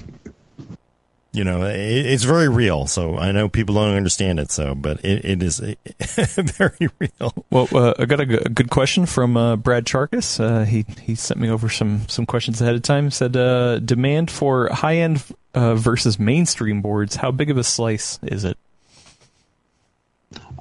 you know, it, it's very real. So I know people don't understand it. So, but it, it is very real. Well, uh, I got a, good question from uh, Brad Chacos. Uh, he he sent me over some some questions ahead of time. Said uh, demand for high end uh, versus mainstream boards. How big of a slice is it?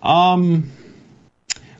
Um.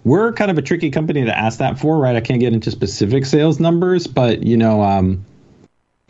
We're kind of a tricky company to ask that for, right? I can't get into specific sales numbers, but you know, um,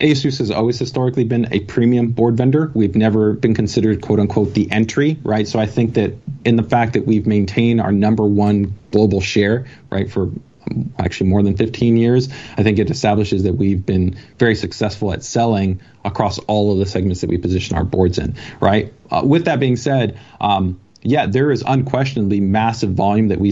Asus has always historically been a premium board vendor. We've never been considered quote unquote the entry, right? So I think that in the fact that we've maintained our number one global share, right, for um, actually more than 15 years, I think it establishes that we've been very successful at selling across all of the segments that we position our boards in, right? Uh, with that being said, um, yeah, there is unquestionably massive volume that we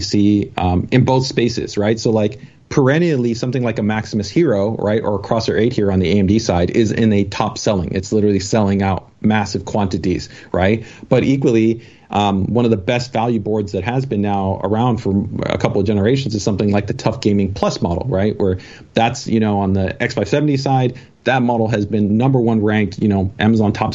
see um, in both spaces, right? So like perennially something like a Maximus Hero, right, or a Crosshair 8 here on the AMD side is in a top selling. It's literally selling out massive quantities, right? But equally, um, one of the best value boards that has been now around for a couple of generations is something like the TUF Gaming Plus model, right? Where that's, you know, on the X570 side, that model has been number one ranked, you know, Amazon top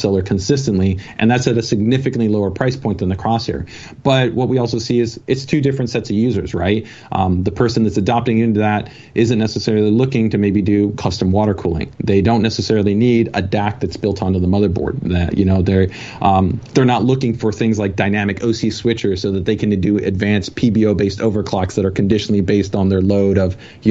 seller consistently, and that's at a significantly lower price point than the Crosshair. But what we also see is it's two different sets of users, right? Um, the person that's adopting into that isn't necessarily looking to maybe do custom water cooling. They don't necessarily need a DAC that's built onto the motherboard. That you know they're um, they're not looking for things like dynamic OC switchers so that they can do advanced PBO based overclocks that are conditionally based on their load of you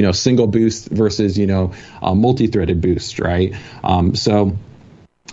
know single boost versus you know uh, multi-threaded boost, right? Um, so,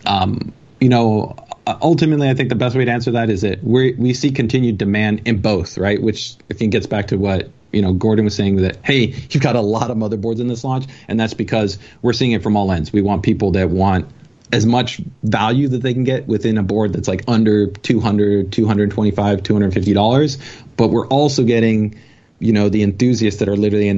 um, you know, ultimately, I think the best way to answer that is that we we see continued demand in both, right? Which I think gets back to what you know Gordon was saying that hey, you've got a lot of motherboards in this launch, and that's because we're seeing it from all ends. We want people that want as much value that they can get within a board that's like under 200 225 250 dollars but we're also getting you know the enthusiasts that are literally in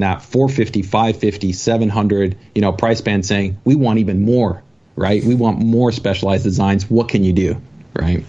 that 450 550 700 you know price band saying we want even more right we want more specialized designs what can you do right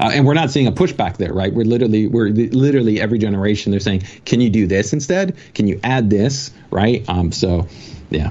uh, and we're not seeing a pushback there right we're literally we're literally every generation they're saying can you do this instead can you add this right um so yeah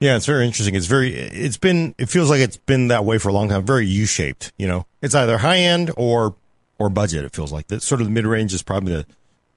yeah, it's very interesting. It's very, it's been, it feels like it's been that way for a long time. Very U-shaped. You know, it's either high end or or budget. It feels like that. Sort of the mid range is probably the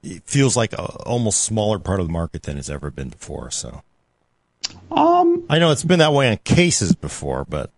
it feels like a almost smaller part of the market than it's ever been before. So, um, I know it's been that way on cases before, but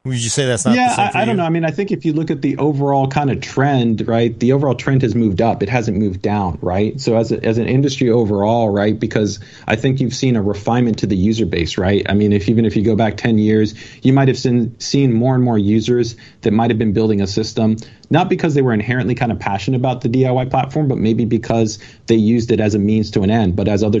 would you say that's not? Yeah, I, I, don't know. I mean, I think if you look at the overall kind of trend, right, the overall trend has moved up. It hasn't moved down, right? So as a, as an industry overall, right, because I think you've seen a refinement to the user base, right? I mean, if even if you go back ten years, you might have seen seen more and more users that might have been building a system not because they were inherently kind of passionate about the DIY platform, but maybe because they used it as a means to an end. But as other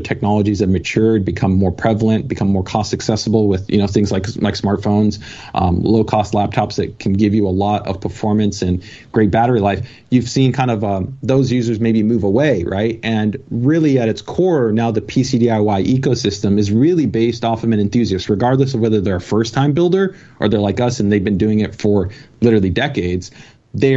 technologies have matured, become more prevalent, become more cost accessible with you know things like like smartphones, um, low cost laptops that can give you a lot of performance and great battery life, you've seen kind of um, those users maybe move away, right? And really, at its core, now the PC DIY ecosystem is really based off of an enthusiast, regardless of whether they're a first time builder or they're like us and they've been doing it for literally decades they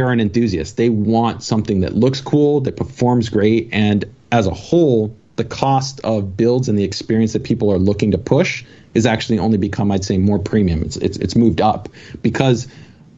are an enthusiast. They want something that looks cool, that performs great, and as a whole, the cost of builds and the experience that people are looking to push is actually only become, I'd say, more premium. It's it's, it's moved up because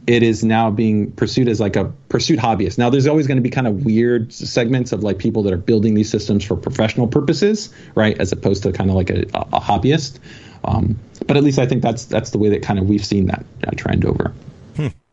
it is now being pursued as like a pursuit hobbyist. Now, there's always going to be kind of weird segments of like people that are building these systems for professional purposes, right, as opposed to kind of like a, a hobbyist. Um, but at least I think that's that's the way that kind of we've seen that, that trend over.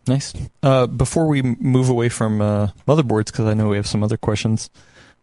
Nice. Uh, before we move away from uh, motherboards, because I know we have some other questions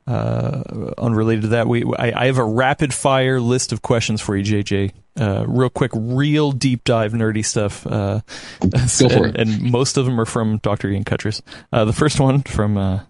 uh, unrelated to that, we I, I, have a rapid fire list of questions for you, JJ. Uh, real quick, real deep dive nerdy stuff. Uh, Go for and, it. And most of them are from Dr. Ian Cutress. Uh, the first one from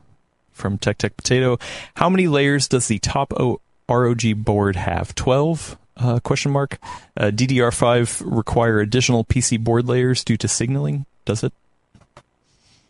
from TechTechPotato. How many layers does the top o- ROG board have? Twelve. question mark. DDR5 require additional PC board layers due to signaling. Does it?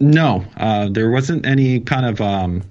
No, uh, there wasn't any kind of um,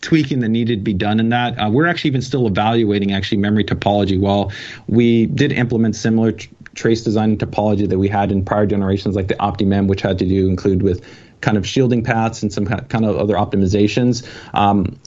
tweaking that needed to be done in that. Uh, we're actually even still evaluating actually memory topology. While we did implement similar tr- trace design and topology that we had in prior generations, like the OptiMem, which had to do include with kind of shielding paths and some kind of other optimizations. Um,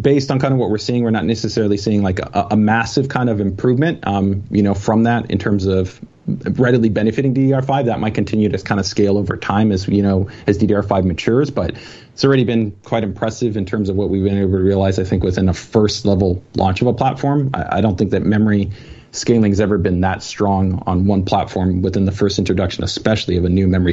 based on kind of what we're seeing, we're not necessarily seeing like a, a massive kind of improvement, um, you know, from that in terms of readily benefiting DDR5. That might continue to kind of scale over time as you know as DDR5 matures, but it's already been quite impressive in terms of what we've been able to realize. I think within a first level launch of a platform, I, I don't think that memory scaling has ever been that strong on one platform within the first introduction, especially of a new memory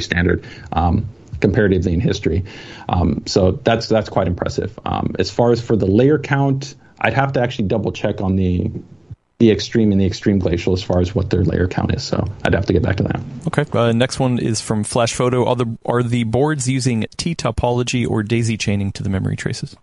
standard. Um, comparatively in history, um, so that's that's quite impressive. Um, as far as for the layer count, I'd have to actually double check on the the extreme and the extreme glacial as far as what their layer count is. So I'd have to get back to that. Okay. Uh, next one is from Flash Photo. Are the are the boards using T topology or daisy chaining to the memory traces?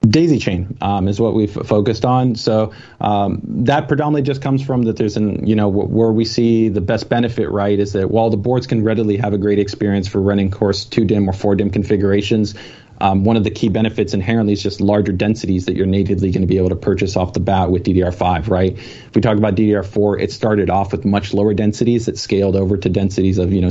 Daisy chain um, is what we've focused on. So um, that predominantly just comes from that there's an you know where we see the best benefit right is that while the boards can readily have a great experience for running course two DIMM or four DIMM configurations, um, one of the key benefits inherently is just larger densities that you're natively going to be able to purchase off the bat with DDR5, right? If we talk about DDR4, it started off with much lower densities that scaled over to densities of, you know,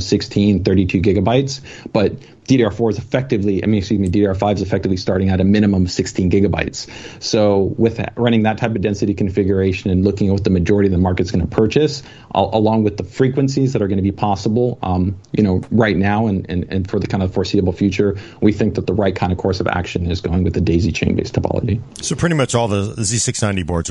16, 32 gigabytes. But DDR4 is effectively, I mean, excuse me, DDR5 is effectively starting at a minimum of 16 gigabytes. So with running that type of density configuration and looking at what the majority of the market's going to purchase, along with the frequencies that are going to be possible, um, you know, right now and, and, and for the kind of foreseeable future, we think that the right kind of course of action is going with the DAISY chain-based topology. So pretty much all the Z690 boards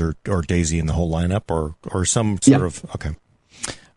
are, are DAISY in the whole lineup, or or some sort yeah. of okay.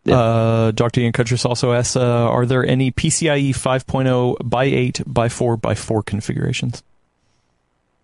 Yeah. Uh, Dr. Ian Cutress also asks, uh, are there any PCIe 5.0 by 8 by 4 by 4 configurations?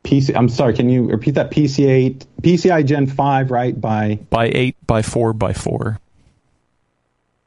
PC, I'm sorry, can you repeat that? PC8, PCI Gen 5, right? By by 8 by 4 by 4.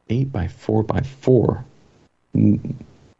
8 by 4 by 4.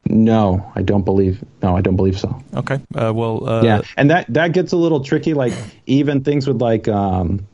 No, I don't believe. No, I don't believe so. Okay. Uh, well, uh, yeah, and that that gets a little tricky. Like even things with like um,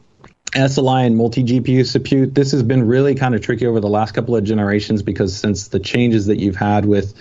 SLI and multi GPU suppute. This has been really kind of tricky over the last couple of generations because since the changes that you've had with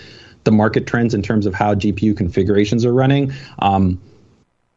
the market trends in terms of how GPU configurations are running, um,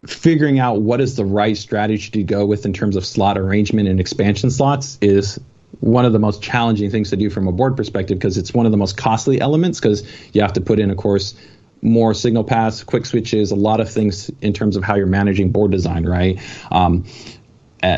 figuring out what is the right strategy to go with in terms of slot arrangement and expansion slots is one of the most challenging things to do from a board perspective because it's one of the most costly elements because you have to put in, of course, more signal paths, quick switches, a lot of things in terms of how you're managing board design, right? Um,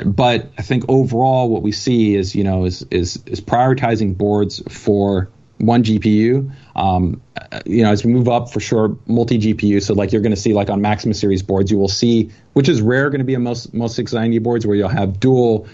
but I think overall, what we see is you know is is is prioritizing boards for one GPU. Um, you know, as we move up for sure, multi GPU. So like you're going to see like on Maximus series boards, you will see, which is rare, going to be on most most 690 boards where you'll have dual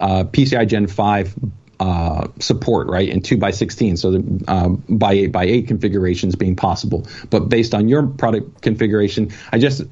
uh, PCI Gen 5 uh, support, right, and two by 16, so the uh, by eight by eight configurations being possible. But based on your product configuration, I just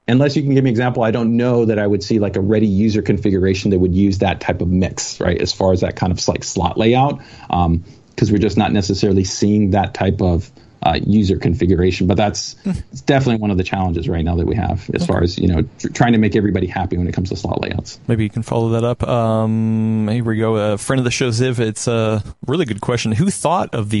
unless you can give me an example, I don't know that I would see like a ready user configuration that would use that type of mix, right, as far as that kind of like slot layout, because um, we're just not necessarily seeing that type of uh, user configuration. But that's it's definitely one of the challenges right now that we have as far as you know tr- trying to make everybody happy when it comes to slot layouts. Maybe you can follow that up. Um, here we go. A friend of the show, Ziv. It's a really good question. Who thought of the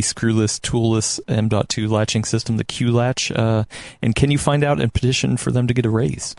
screwless, toolless M.2 latching system, the Q latch? Uh, and can you find out and petition for them to get a raise?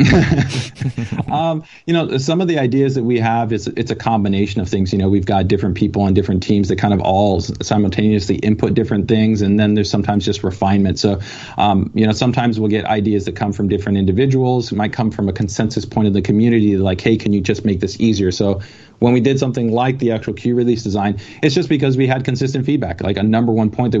um, you know, some of the ideas that we have is it's a combination of things. You know, we've got different people on different teams that kind of all simultaneously input different things, and then there's sometimes just refinement. So, um, you know, sometimes we'll get ideas that come from different individuals. It might come from a consensus point of the community, like, hey, can you just make this easier? So when we did something like the actual Q release design, it's just because we had consistent feedback. Like a number one point that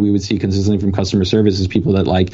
we would see consistently from customer service is people that like,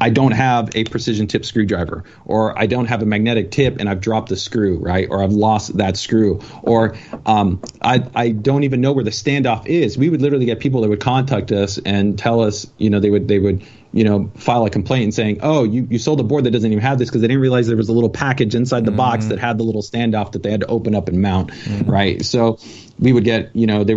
I don't have a precision tip screwdriver, or I don't have a magnetic tip and I've dropped the screw, right? Or I've lost that screw, or um, I, I don't even know where the standoff is. We would literally get people that would contact us and tell us, you know, they would they would you know, file a complaint saying, "Oh, you, you sold a board that doesn't even have this because they didn't realize there was a little package inside the mm-hmm. box that had the little standoff that they had to open up and mount." Mm-hmm. Right. So we would get, you know, there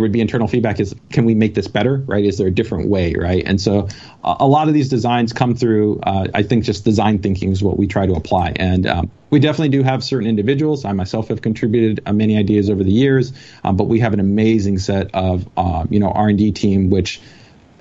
would be internal feedback: is can we make this better? Right? Is there a different way? Right? And so uh, a lot of these designs come through. Uh, I think just design thinking is what we try to apply, and um, we definitely do have certain individuals. I myself have contributed uh, many ideas over the years, um, but we have an amazing set of, uh, you know, R and D team which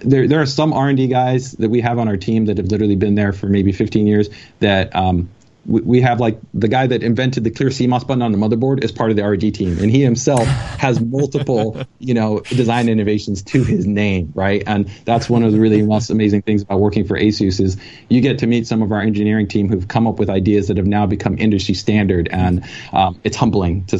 there there are some R and D guys that we have on our team that have literally been there for maybe 15 years. That um, we, we have like the guy that invented the clear CMOS button on the motherboard is part of the R&D team, and he himself has multiple you know design innovations to his name, right? And that's one of the really most amazing things about working for ASUS is you get to meet some of our engineering team who've come up with ideas that have now become industry standard, and um, it's humbling to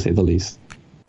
say the least.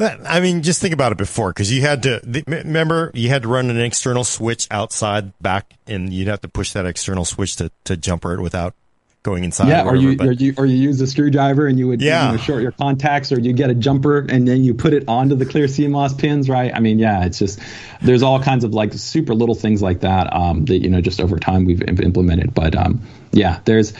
I mean, just think about it before, because you had to remember you had to run an external switch outside back, and you'd have to push that external switch to, to jumper it without going inside. Yeah, or, whatever, you, or you or you use a screwdriver and you would yeah. you know, short your contacts, or you get a jumper and then you put it onto the clear CMOS pins, right? I mean, yeah, it's just there's all kinds of like super little things like that um, that you know just over time we've implemented, but um, yeah, there's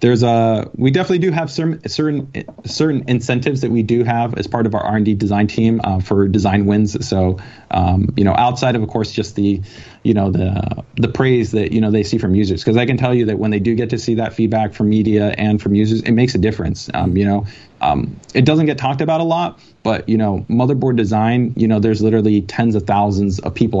there's a we definitely do have certain certain certain incentives that we do have as part of our R and D design team uh, for design wins. So um, you know, outside of of course just the you know the the praise that you know they see from users, because I can tell you that when they do get to see that feedback from media and from users, it makes a difference. Um, you know, um, it doesn't get talked about a lot, but you know, motherboard design, you know, there's literally tens of thousands of people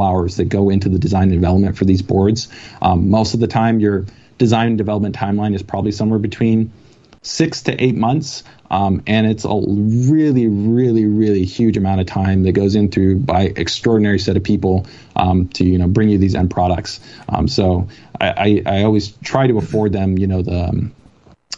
hours that go into the design and development for these boards. Um, most of the time, you're design development timeline is probably somewhere between six to eight months. Um, and it's a really, really, really huge amount of time that goes in through by extraordinary set of people um, to you know bring you these end products. Um, so I, I, I, always try to afford them you know the um,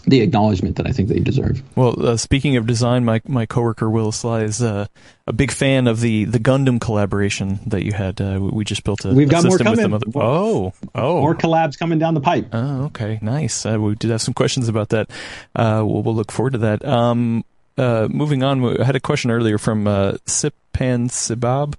the acknowledgement that I think they deserve. Well, uh, speaking of design, my my coworker Will Sly is uh, a big fan of the the Gundam collaboration that you had. Uh, we just built a, We've got system more coming. with them. Oh, oh, more collabs coming down the pipe. Oh, okay, nice. Uh, we did have some questions about that. Uh, we'll, we'll look forward to that. Um, uh, moving on, I had a question earlier from uh, Sipan Sibab.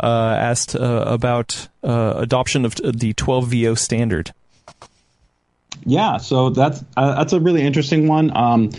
asked about adoption of the 12VO standard. Yeah, so that's uh, that's a really interesting one. Um,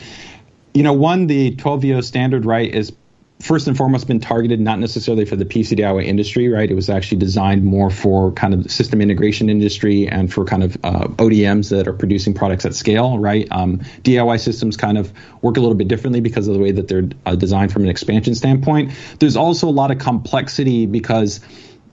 you know, one the 12VO standard right is first and foremost been targeted not necessarily for the PC DIY industry, right? It was actually designed more for kind of system integration industry and for kind of uh, ODMs that are producing products at scale, right? Um, DIY systems kind of work a little bit differently because of the way that they're uh, designed from an expansion standpoint. There's also a lot of complexity because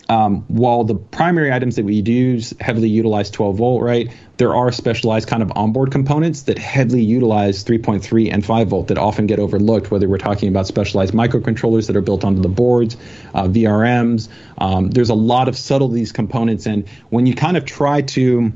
um, while the primary items that we use heavily utilize 12 volt, right, there are specialized kind of onboard components that heavily utilize 3.3 and 5 volt that often get overlooked, whether we're talking about specialized microcontrollers that are built onto the boards, uh, VRMs. Um, there's a lot of subtleties components, and when you kind of try to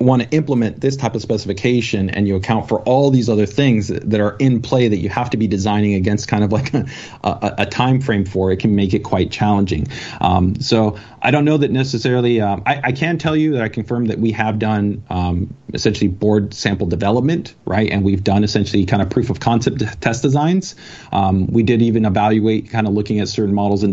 want to implement this type of specification and you account for all these other things that are in play that you have to be designing against kind of like a, a, a time frame for it can make it quite challenging. Um, so i don't know that necessarily um, I, I, can tell you that i confirm that we have done um, essentially board sample development right? And we've done essentially kind of proof of concept test designs. Um, we did even evaluate kind of looking at certain models in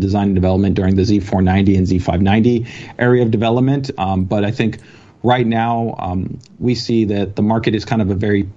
design and development during the z490 and z590 area of development. Um, but i think right now um, we see that the market is kind of a very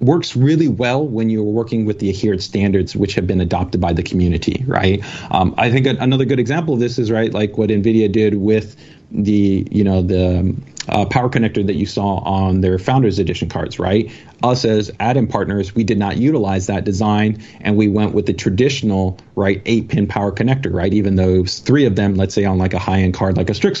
works really well when you're working with the adhered standards which have been adopted by the community right? Um, i think another good example of this is right like what nvidia did with the you know the uh, power connector that you saw on their founders edition cards right us as add-in partners, we did not utilize that design, and we went with the traditional right eight pin power connector, right? Even though three of them, let's say on like a high-end card, like a Strix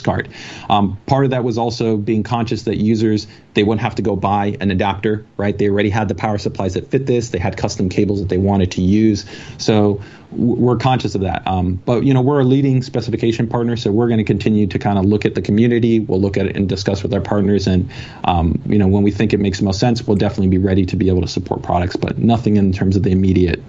card. Um, part of that was also being conscious that users they wouldn't have to go buy an adapter, right? They already had the power supplies that fit this. They had custom cables that they wanted to use, so we're conscious of that. Um, but you know, we're a leading specification partner, so we're going to continue to kind of look at the community. We'll look at it and discuss with our partners, and um, you know, when we think it makes the most sense, we'll definitely be ready to be able to support products, but nothing in terms of the immediate.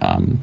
Um,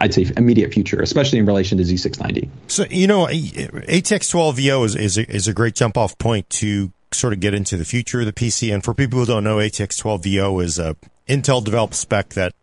I'd say immediate future, especially in relation to Z690. So you know, ATX12VO is is a, is a great jump off point to sort of get into the future of the PC. And for people who don't know, ATX12VO is a Intel developed spec that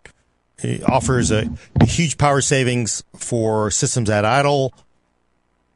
uh, offers a, a huge power savings for systems at idle,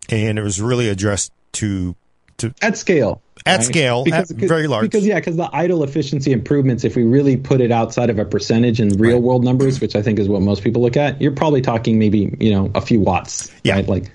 and it was really addressed to to at scale at right? scale, because, at very large. Because yeah, because the idle efficiency improvements, if we really put it outside of a percentage in real right. world numbers, which I think is what most people look at, you're probably talking maybe you know a few watts. Yeah, right? like.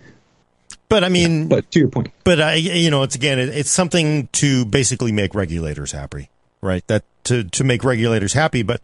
But I mean, yeah, but to your point, but I, you know, it's again, it's something to basically make regulators happy, right? That to to make regulators happy. But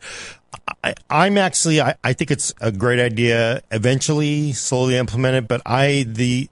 I, am actually, I, I think it's a great idea. Eventually, slowly implemented. But I the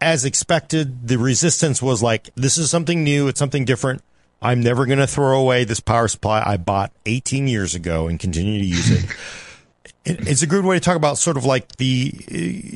as expected, the resistance was like, this is something new. It's something different. I'm never going to throw away this power supply I bought 18 years ago and continue to use it. it's a good way to talk about sort of like the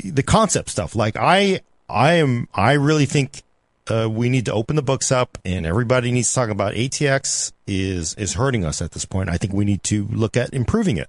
the concept stuff. Like I I am I really think uh, we need to open the books up and everybody needs to talk about ATX is is hurting us at this point. I think we need to look at improving it.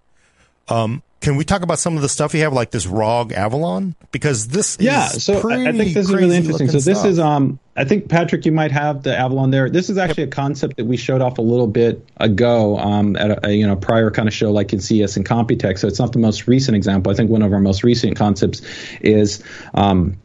Um, can we talk about some of the stuff you have, like this ROG Avalon? Because this, yeah. so I think this is really interesting. So this stuff. is, um, I think Patrick, you might have the Avalon there. This is actually a concept that we showed off a little bit ago, um, at a, a, you know prior kind of show like in CS and Computex. So it's not the most recent example. I think one of our most recent concepts is, um,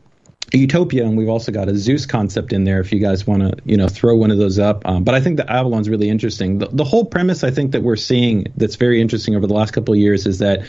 Utopia, and we've also got a Zeus concept in there if you guys want to, you know, throw one of those up. Um, but I think the Avalon's really interesting. The, the, whole premise I think that we're seeing that's very interesting over the last couple of years is that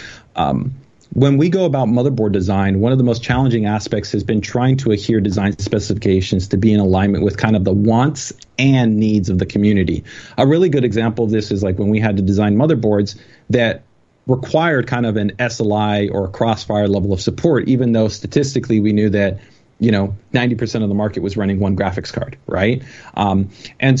um, when we go about motherboard design, one of the most challenging aspects has been trying to adhere design specifications to be in alignment with kind of the wants and needs of the community. A really good example of this is like when we had to design motherboards that required kind of an SLI or a crossfire level of support, even though statistically we knew that you know 90% of the market was running one graphics card right? Um, and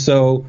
so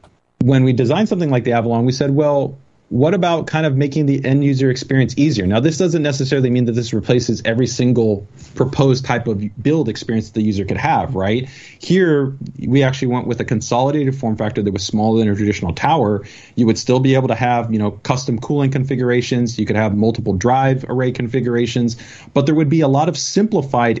when we designed something like the avalon we said well what about kind of making the end user experience easier? Now, this doesn't necessarily mean that this replaces every single proposed type of build experience that the user could have, right? Here, we actually went with a consolidated form factor that was smaller than a traditional tower. You would still be able to have, you know, custom cooling configurations. You could have multiple drive array configurations, but there would be a lot of simplified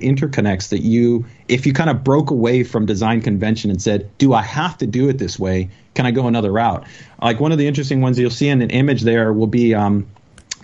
interconnects that you, if you kind of broke away from design convention and said, do I have to do it this way? Can I go another route? Like one of the interesting ones you'll see in an image there will be, um,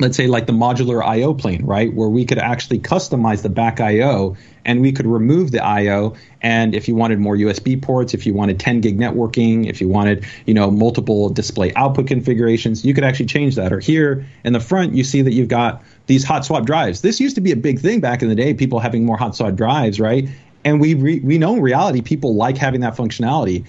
let's say, like the modular I/O plane, right, where we could actually customize the back I/O and we could remove the I/O. And if you wanted more USB ports, if you wanted 10 gig networking, if you wanted, you know, multiple display output configurations, you could actually change that. Or here in the front, you see that you've got these hot swap drives. This used to be a big thing back in the day, people having more hot swap drives, right? And we re- we know in reality people like having that functionality.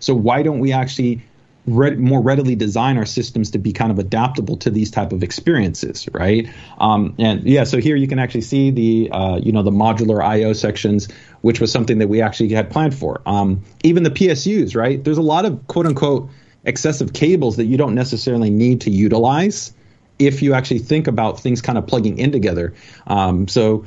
So why don't we actually re- more readily design our systems to be kind of adaptable to these type of experiences, right? Um, and yeah, so here you can actually see the uh, you know the modular I/O sections, which was something that we actually had planned for. Um, even the PSUs, right? There's a lot of quote unquote excessive cables that you don't necessarily need to utilize if you actually think about things kind of plugging in together. Um, so,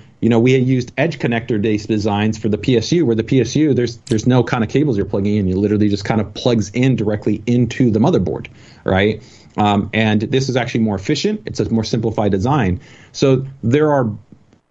you know, we had used edge connector based designs for the PSU, where the PSU there's there's no kind of cables you're plugging in. You literally just kind of plugs in directly into the motherboard, right? Um, and this is actually more efficient. It's a more simplified design. So there are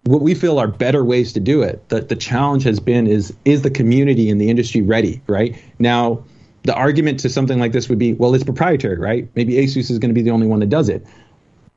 what we feel are better ways to do it. The, the challenge has been is is the community and the industry ready, right? Now, the argument to something like this would be, well, it's proprietary, right? Maybe Asus is going to be the only one that does it.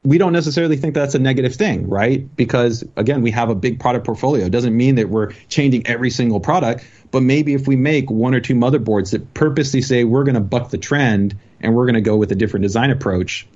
We don't necessarily think that's a negative thing, right? Because again, we have a big product portfolio. It doesn't mean that we're changing every single product, but maybe if we make one or two motherboards that purposely say we're going to buck the trend and we're going to go with a different design approach,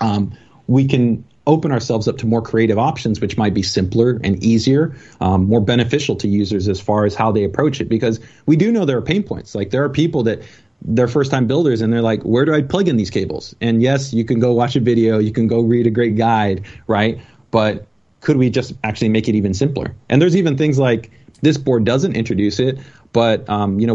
um, we can open ourselves up to more creative options, which might be simpler and easier, um, more beneficial to users as far as how they approach it. Because we do know there are pain points. Like there are people that they're first time builders and they're like, where do I plug in these cables? And yes, you can go watch a video, you can go read a great guide, right? But could we just actually make it even simpler? And there's even things like this board doesn't introduce it, but um, you know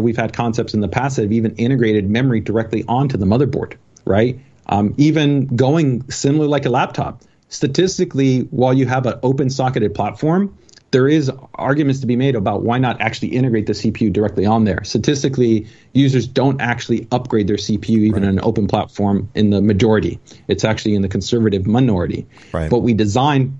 we've had concepts in the past that have even integrated memory directly onto the motherboard, right? Um, even going similar like a laptop statistically, while you have an open socketed platform, there is arguments to be made about why not actually integrate the CPU directly on there. Statistically, users don't actually upgrade their CPU even right. on an open platform in the majority. It's actually in the conservative minority. Right. But we design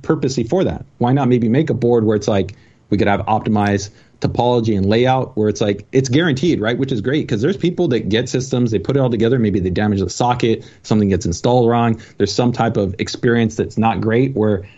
purposely for that. Why not maybe make a board where it's like we could have optimized topology and layout where it's like it's guaranteed, right? Which is great because there's people that get systems, they put it all together, maybe they damage the socket, something gets installed wrong. There's some type of experience that's not great where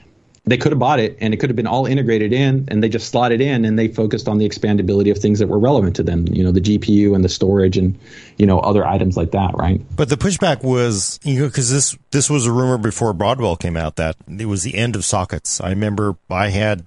they could have bought it and it could have been all integrated in and they just slotted in and they focused on the expandability of things that were relevant to them, you know, the GPU and the storage and, you know, other items like that, right? But the pushback was, you know, because this, this was a rumor before Broadwell came out that it was the end of sockets. I remember I had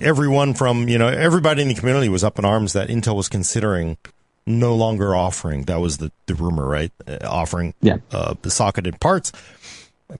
everyone from you know everybody in the community was up in arms that Intel was considering no longer offering. That was the, the rumor, right? Uh, offering yeah. uh, the socketed parts.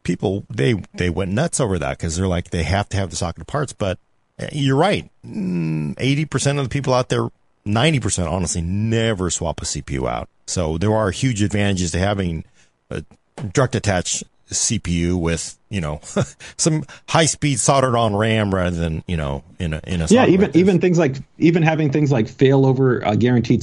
People they they went nuts over that because they're like they have to have the socketed parts. But uh, you're right, mm, eighty percent of the people out there, ninety percent honestly, never swap a CPU out. So there are huge advantages to having a direct attach CPU with you know some high speed soldered on RAM rather than you know in a in a yeah even like even things like even having things like failover uh, guaranteed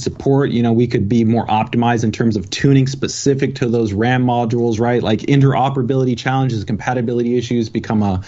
support you know we could be more optimized in terms of tuning specific to those RAM modules right? Like interoperability challenges compatibility issues become a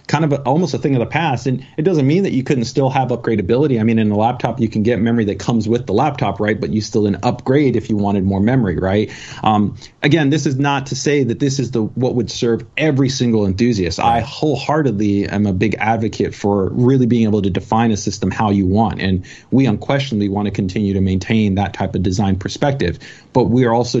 kind of a, almost a thing of the past. And it doesn't mean that you couldn't still have upgradability. I mean, in a laptop, you can get memory that comes with the laptop, right? But you still an upgrade if you wanted more memory, right? Um, again, this is not to say that this is the what would serve every single enthusiast. Right. I wholeheartedly am a big advocate for really being able to define a system how you want, and we unquestionably want to continue to maintain that type of design perspective. But we are also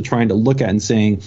trying to look at and saying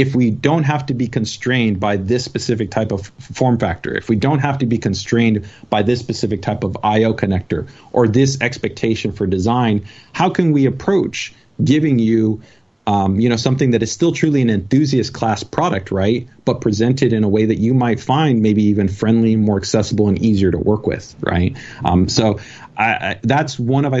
if we don't have to be constrained by this specific type of form factor, if we don't have to be constrained by this specific type of I/O connector or this expectation for design, how can we approach giving you um, you know, something that is still truly an enthusiast class product, right? But presented in a way that you might find maybe even friendly, more accessible, and easier to work with, right? Um, so I, I, that's one of I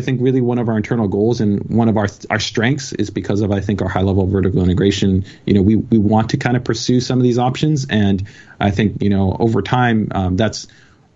think really one of our internal goals and one of our our strengths is because of I think our high level vertical integration. You know, we we want to kind of pursue some of these options, and I think you know over time um, that's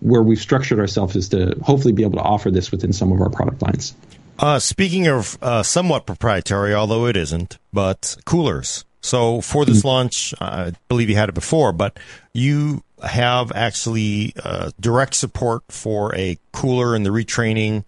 where we've structured ourselves is to hopefully be able to offer this within some of our product lines. Uh, speaking of uh, somewhat proprietary, although it isn't, but coolers. So for this mm-hmm. launch, I believe you had it before, but you have actually uh, direct support for a cooler and the retraining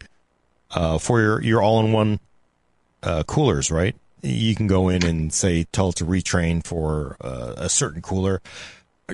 uh, for your, your all-in-one uh, coolers, right? You can go in and say tell it to retrain for uh, a certain cooler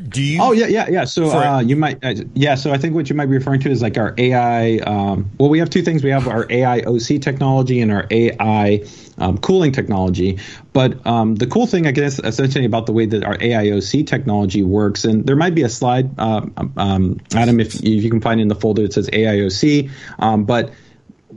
do you? Oh yeah, yeah, yeah. So uh, you might, uh, yeah. So I think what you might be referring to is like our AI. Um, well, we have two things. We have our AI OC technology and our AI um, cooling technology. But um, the cool thing, I guess, essentially about the way that our AIOC technology works, and there might be a slide, uh, um, Adam, if, if, you can find in the folder that says AIOC. Um,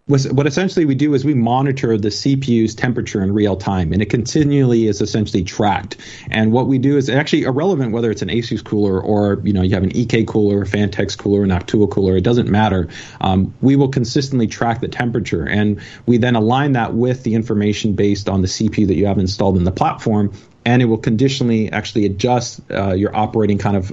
but what essentially we do is we monitor the CPU's temperature in real time, and it continually is essentially tracked. And what we do is actually irrelevant whether it's an ASUS cooler or you know you have an EK cooler, a Phanteks cooler, an Noctua cooler. It doesn't matter. Um, we will consistently track the temperature, and we then align that with the information based on the CPU that you have installed in the platform and it will conditionally actually adjust uh, your operating kind of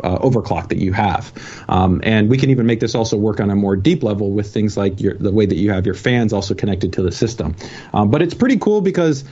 uh, overclock that you have. Um, and we can even make this also work on a more deep level with things like your, the way that you have your fans also connected to the system. Um, but it's pretty cool because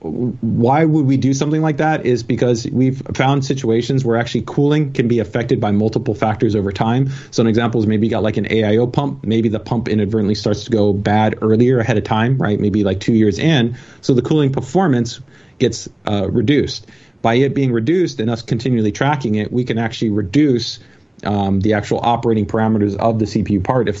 why would we do something like that is because we've found situations where actually cooling can be affected by multiple factors over time. So an example is maybe you got like an AIO pump, maybe the pump inadvertently starts to go bad earlier ahead of time, right? Maybe like two years in. So the cooling performance gets uh, reduced. By it being reduced and us continually tracking it, we can actually reduce um, the actual operating parameters of the CPU part if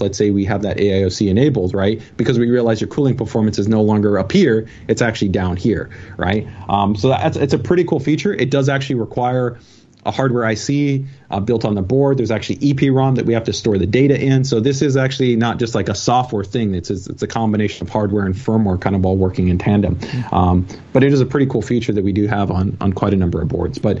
let's say we have that AIOC enabled, right? Because we realize your cooling performance is no longer up here, it's actually down here, right? Um, so that's it's a pretty cool feature. It does actually require a hardware IC uh, built on the board. There's actually EPROM that we have to store the data in. So this is actually not just like a software thing. It's it's a combination of hardware and firmware, kind of all working in tandem. Mm-hmm. Um, but it is a pretty cool feature that we do have on on quite a number of boards. But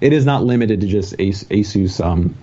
it is not limited to just ASUS. Um,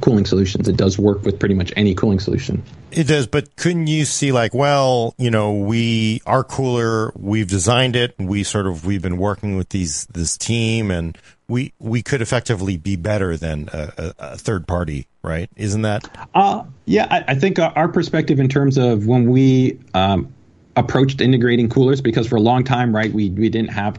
cooling solutions. It does work with pretty much any cooling solution. It does, but couldn't you see like, well, you know, we our cooler, we've designed it, we sort of we've been working with these this team, and we we could effectively be better than a, a, a third party, right? Isn't that? Uh, yeah, I, I think our perspective in terms of when we um, approached integrating coolers because for a long time, right, we we didn't have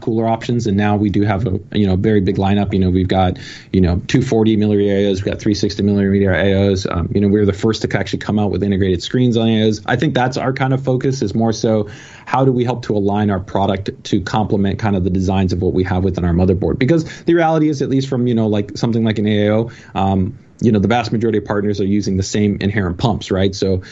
cooler options, and now we do have a you know very big lineup. You know, we've got you know 240 millimeter AIOs, we've got 360 millimeter AIOs. Um, you know, we are the first to actually come out with integrated screens on AIOs. I think that's our kind of focus is more so how do we help to align our product to complement kind of the designs of what we have within our motherboard? Because the reality is, at least from you know like something like an AIO. Um, you know the vast majority of partners are using the same inherent pumps right so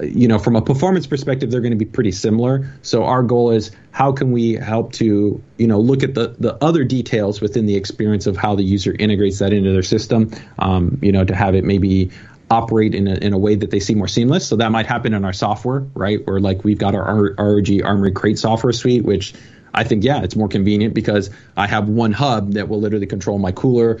you know, from a performance perspective, they're going to be pretty similar. So our goal is how can we help to, you know, look at the, the other details within the experience of how the user integrates that into their system, um, you know, to have it maybe operate in a, in a way that they see more seamless. So that might happen in our software, right? Where like we've got our ROG Armoury Crate software suite, which I think, yeah, it's more convenient because I have one hub that will literally control my cooler,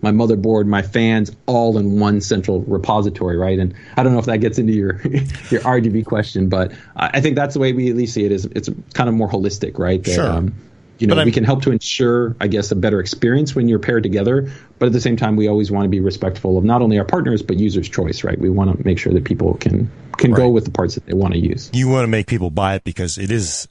my motherboard, my fans, all in one central repository, right? And I don't know if that gets into your your RGB question, but I think that's the way we at least see it. Is it's kind of more holistic, right? That, sure. Um, you know, we can help to ensure, I guess, a better experience when you're paired together. But at the same time, we always want to be respectful of not only our partners but users' choice, right? We want to make sure that people can can right. go with the parts that they want to use. You want to make people buy it because it is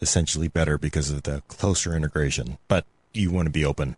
essentially better because of the closer integration, but you want to be open.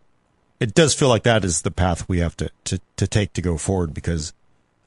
It does feel like that is the path we have to to, to take to go forward because.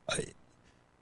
Uh,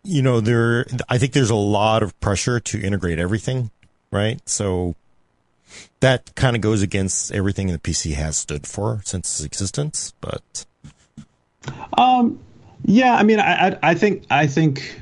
you know, there, I think there's a lot of pressure to integrate everything, right? So that kind of goes against everything the PC has stood for since its existence. But um, yeah, I mean, I, I think I think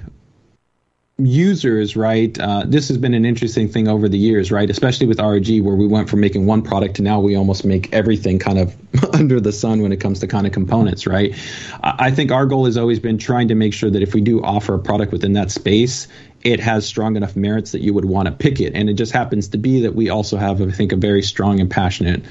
users, right? Uh, this has been an interesting thing over the years, right? Especially with ROG, where we went from making one product to now we almost make everything kind of under the sun when it comes to kind of components, right? I think our goal has always been trying to make sure that if we do offer a product within that space, it has strong enough merits that you would want to pick it. And it just happens to be that we also have, I think, a very strong and passionate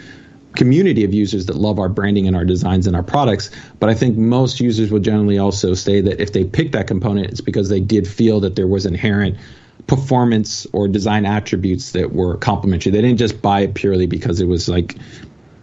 community of users that love our branding and our designs and our products. But I think most users will generally also say that if they pick that component, it's because they did feel that there was inherent performance or design attributes that were complementary. They didn't just buy it purely because it was like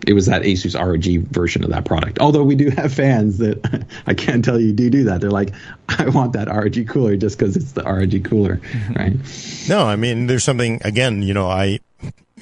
it was that Asus ROG version of that product. Although we do have fans that I can't tell you do do that. They're like, I want that ROG cooler just because it's the ROG cooler, mm-hmm. right? No, I mean, there's something again. You know, I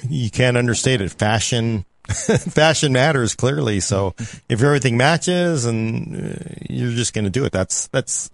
you can't understate it. Fashion. fashion matters clearly. So if everything matches and uh, you're just going to do it, that's, that's,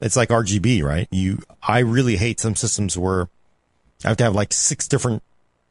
it's like RGB, right? You, I really hate some systems where I have to have like six different,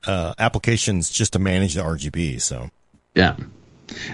uh, applications just to manage the RGB. So yeah.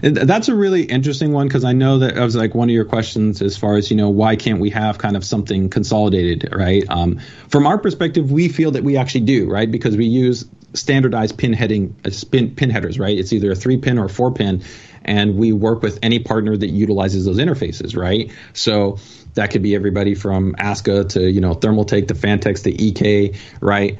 That's a really interesting one because I know that I was like one of your questions as far as you know why can't we have kind of something consolidated, right? Um, from our perspective, we feel that we actually do, right? Because we use standardized pin heading uh, pin, pin headers, right? It's either a three pin or four pin, and we work with any partner that utilizes those interfaces, right? So that could be everybody from ASCA to you know Thermaltake to Phanteks to EK, right?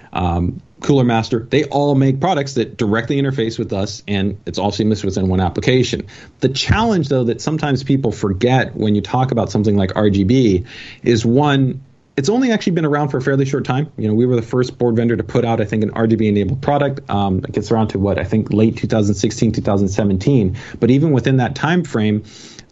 Um, Cooler Master, they all make products that directly interface with us and it's all seamless within one application. The challenge, though, that sometimes people forget when you talk about something like RGB is one, it's only actually been around for a fairly short time. You know, we were the first board vendor to put out, I think, an RGB enabled product. Um, it gets around to what I think late 2016, 2017. But even within that time frame,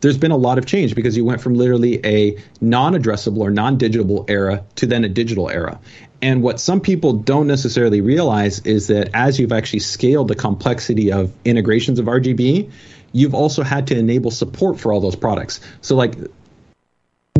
there's been a lot of change because you went from literally a non-addressable or non-digitable era to then a digital era. And what some people don't necessarily realize is that as you've actually scaled the complexity of integrations of RGB, you've also had to enable support for all those products. So like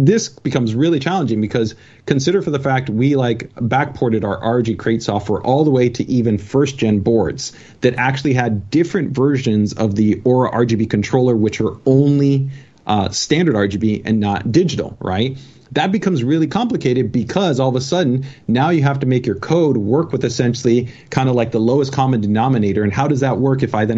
this becomes really challenging because consider for the fact we like backported our RG Crate software all the way to even first gen boards that actually had different versions of the Aura RGB controller, which are only uh, standard RGB and not digital, right? That becomes really complicated because all of a sudden now you have to make your code work with essentially kind of like the lowest common denominator. And how does that work if I then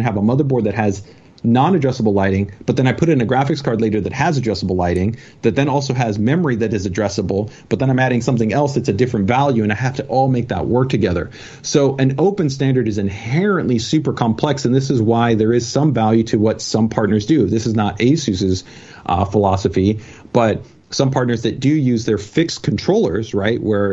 have a motherboard that has non-adjustable lighting, but then I put in a graphics card later that has adjustable lighting, that then also has memory that is addressable, but then I'm adding something else that's a different value, and I have to all make that work together. So an open standard is inherently super complex, and this is why there is some value to what some partners do. This is not ASUS's uh, philosophy, but some partners that do use their fixed controllers, right? Where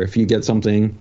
if you get something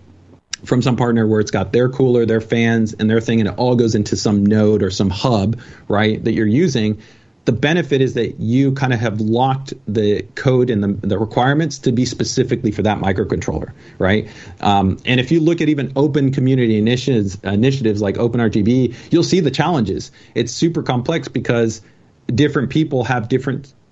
from some partner where it's got their cooler, their fans, and their thing, and it all goes into some node or some hub, right, that you're using. The benefit is that you kind of have locked the code and the, the requirements to be specifically for that microcontroller, right? Um, and if you look at even open community initiatives, initiatives like OpenRGB, you'll see the challenges. It's super complex because different people have different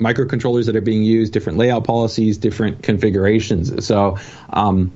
microcontrollers that are being used, different layout policies, different configurations. So, um,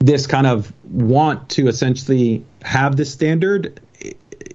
this kind of want to essentially have this standard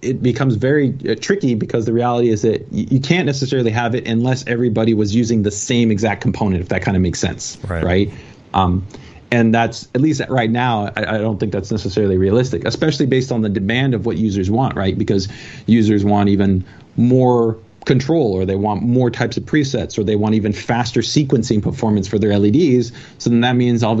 it becomes very uh, tricky because the reality is that you can't necessarily have it unless everybody was using the same exact component, if that kind of makes sense, right? right? Um, and that's at least right now, I, I, don't think that's necessarily realistic, especially based on the demand of what users want, right? Because users want even more control or they want more types of presets or they want even faster sequencing performance for their LEDs. So then that means all of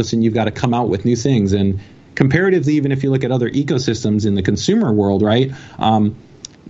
a sudden you've got to come out with new things. And comparatively, even if you look at other ecosystems in the consumer world, right? Um,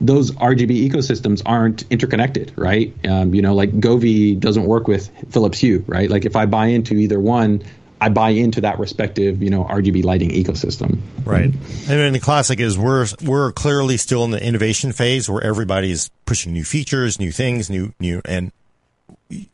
those RGB ecosystems aren't interconnected, right? Um, you know, like Govee doesn't work with Philips Hue, right? Like if I buy into either one, I buy into that respective, you know, RGB lighting ecosystem. Right. And the classic is we're we're clearly still in the innovation phase where everybody's pushing new features, new things, new new and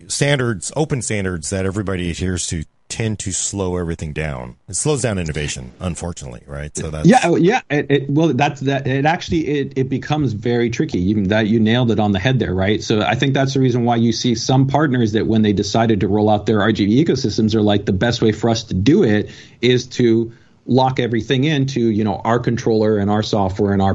standards, open standards that everybody adheres to tend to slow everything down. It slows down innovation, unfortunately, right? So that's yeah, oh, yeah. It, it, well, that's that. It actually it, it becomes very tricky. You, that you nailed it on the head there, right? So I think that's the reason why you see some partners that when they decided to roll out their RGB ecosystems are like the best way for us to do it is to lock everything into you know our controller and our software and our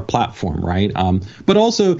platform right um, but also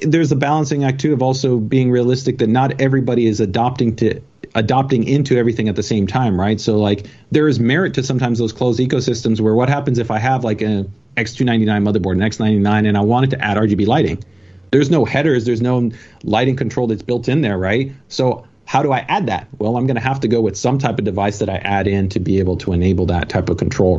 there's a balancing act too of also being realistic that not everybody is adopting to adopting into everything at the same time, right? So like there is merit to sometimes those closed ecosystems where what happens if I have like a X299 motherboard, an X99, and I wanted to add RGB lighting? There's no headers, there's no lighting control that's built in there, right? So how do I add that? Well, I'm going to have to go with some type of device that I add in to be able to enable that type of control,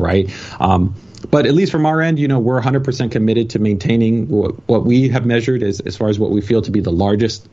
right? Um, but at least from our end, you know, we're 100% committed to maintaining what, what we have measured as, as far as what we feel to be the largest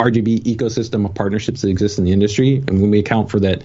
RGB ecosystem of partnerships that exist in the industry. And when we account for that,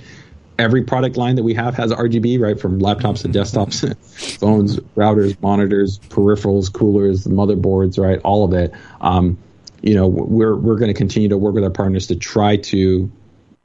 every product line that we have has RGB, right? From laptops to desktops, phones, routers, monitors, peripherals, coolers, motherboards, right? All of it. Um, you know, we're we're going to continue to work with our partners to try to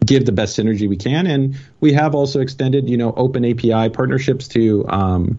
give the best synergy we can, and we have also extended, you know, open API partnerships to, um,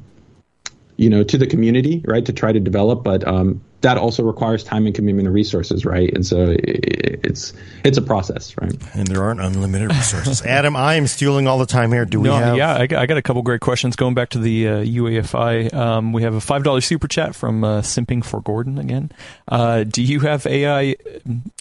you know, to the community, right, to try to develop. But um, that also requires time and commitment and resources, right? And so it's it's a process, right? And there aren't unlimited resources. Adam, I am stealing all the time here. Do we no, have? Yeah, I got, a couple great questions going back to the uh, UEFI. Um, we have a five dollar super chat from uh, Simping for Gordon again. Uh, do you have AI?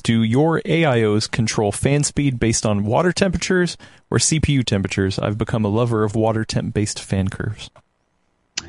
Do your AIOs control fan speed based on water temperatures or CPU temperatures? I've become a lover of water temp based fan curves.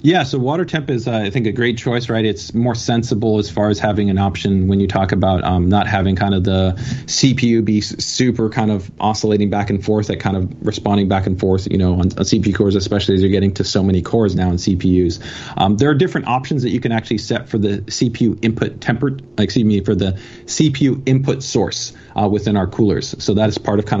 Yeah, so water temp is, uh, I think, a great choice, right? It's more sensible as far as having an option when you talk about um, not having kind of the CPU be super kind of oscillating back and forth, that kind of responding back and forth, you know, on, on CPU cores, especially as you're getting to so many cores now in CPUs. Um, there are different options that you can actually set for the CPU input tempered, excuse me, for the CPU input source uh, within our coolers. So that is part of kind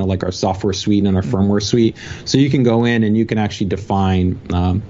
of like our software suite and our firmware suite. So you can go in and you can actually define. Um,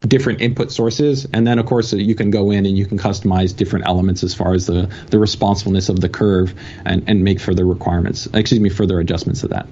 different input sources and then of course you can go in and you can customize different elements as far as the the responsibleness of the curve and and make further requirements excuse me further adjustments to that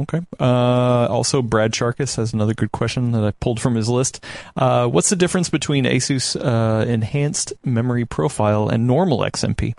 Okay. Uh, also, Brad Chacos has another good question that I pulled from his list. Uh, what's the difference between ASUS uh, Enhanced Memory Profile and normal XMP?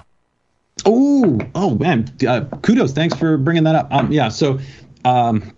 Oh, oh man! Uh, kudos. Thanks for bringing that up. Um, yeah. So, um,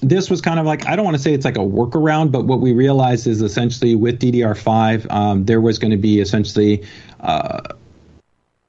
this was kind of like I don't want to say it's like a workaround, but what we realized is essentially with DDR5, um, there was going to be essentially uh,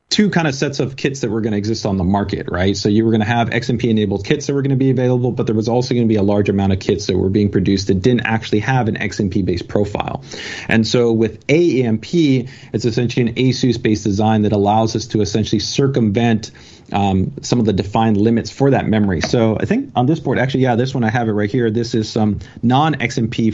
two kind of sets of kits that were going to exist on the market, right? So you were going to have XMP enabled kits that were going to be available, but there was also going to be a large amount of kits that were being produced that didn't actually have an XMP based profile. And so with AEMP, it's essentially an ASUS based design that allows us to essentially circumvent um, some of the defined limits for that memory. So I think on this board, actually, yeah, this one I have it right here. This is some non XMP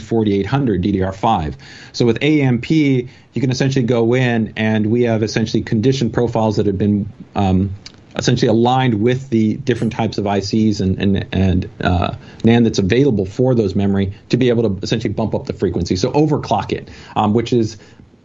4800 DDR5. So with AMP, you can essentially go in and we have essentially condition profiles that have been um, essentially aligned with the different types of ICs and and, and uh, NAND that's available for those memory to be able to essentially bump up the frequency. So overclock it, um, which is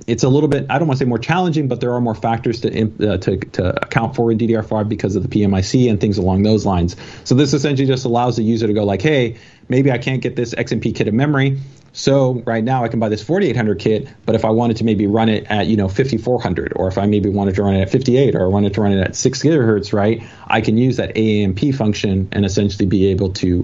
it's a little bit I don't want to say more challenging, but there are more factors to uh, to, to account for in DDR5 because of the PMIC and things along those lines. So this essentially just allows the user to go like, hey, maybe I can't get this XMP kit of memory. So right now I can buy this 4800 kit, but if I wanted to maybe run it at you know 5400, or if I maybe wanted to run it at 58, or I wanted to run it at six gigahertz, right? I can use that AEMP function and essentially be able to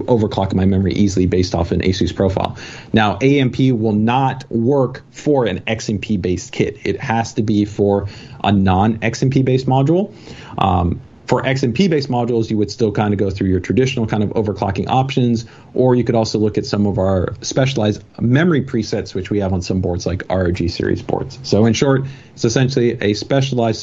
overclock my memory easily based off an ASUS profile. Now AEMP will not work for an XMP based kit. It has to be for a non XMP based module. Um, for XMP based modules, you would still kind of go through your traditional kind of overclocking options, or you could also look at some of our specialized memory presets, which we have on some boards like ROG series boards. So, in short, it's essentially a specialized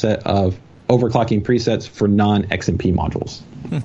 set of overclocking presets for non XMP modules.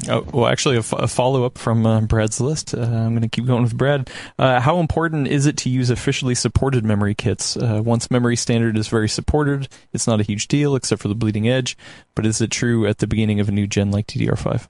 Oh, well, actually, a, f- a follow up from uh, Brad's list. Uh, I'm going to keep going with Brad. Uh, how important is it to use officially supported memory kits? Uh, once memory standard is very supported, it's not a huge deal except for the bleeding edge. But is it true at the beginning of a new gen like DDR5?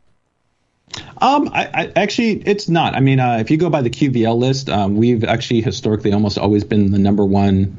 Um, I, I, actually, it's not. I mean, uh, if you go by the QVL list, um, we've actually historically almost always been the number one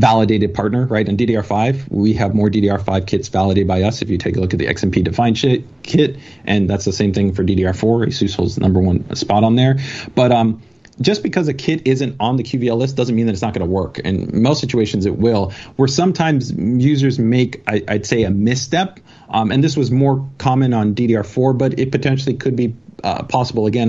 validated partner, right? On DDR5, we have more DDR5 kits validated by us. If you take a look at the XMP defined kit, and that's the same thing for DDR4. ASUS holds the number one spot on there. But um, just because a kit isn't on the QVL list doesn't mean that it's not going to work. In most situations, it will. Where sometimes users make, I, would say, a misstep, um, and this was more common on DDR4, but it potentially could be uh, possible again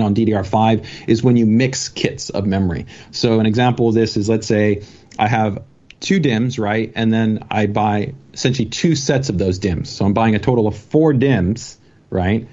on DDR5 is when you mix kits of memory. So an example of this is let's say I have two DIMMs, right? And then I buy essentially two sets of those DIMMs. So I'm buying a total of four DIMMs, right?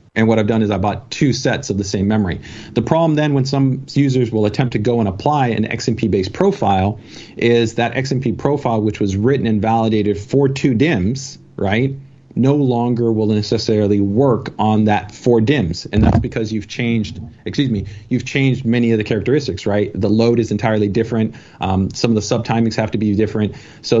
And what I've done is I bought two sets of the same memory. The problem then, when some users will attempt to go and apply an XMP based profile, is that XMP profile, which was written and validated for two DIMMs, right? No longer will necessarily work on that four DIMMs And that's because you've changed, excuse me, you've changed many of the characteristics, right? The load is entirely different. Um, some of the subtimings have to be different. So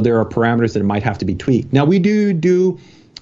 there are parameters that might have to be tweaked. Now, we do do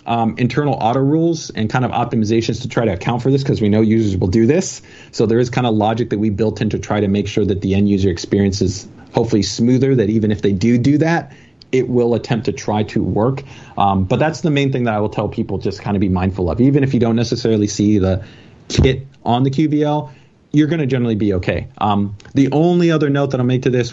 um, internal auto rules and kind of optimizations to try to account for this because we know users will do this. So there is kind of logic that we built in to try to make sure that the end user experience is hopefully smoother, that even if they do do that, it will attempt to try to work. Um, but that's the main thing that I will tell people just kind of be mindful of. Even if you don't necessarily see the kit on the QVL, you're going to generally be okay. Um, the only other note that I'll make to this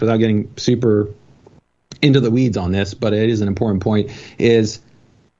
without getting super into the weeds on this, but it is an important point, is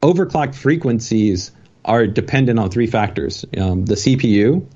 overclocked frequencies are dependent on three factors um, the CPU,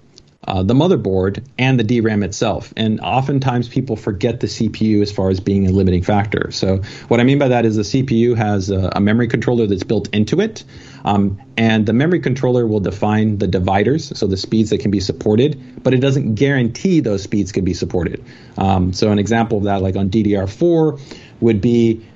uh, the motherboard and the DRAM itself. And oftentimes people forget the CPU as far as being a limiting factor. So what I mean by that is the CPU has a, a memory controller that's built into it. Um, and the memory controller will define the dividers, so the speeds that can be supported, but it doesn't guarantee those speeds can be supported. Um, so an example of that, like on DDR4, would be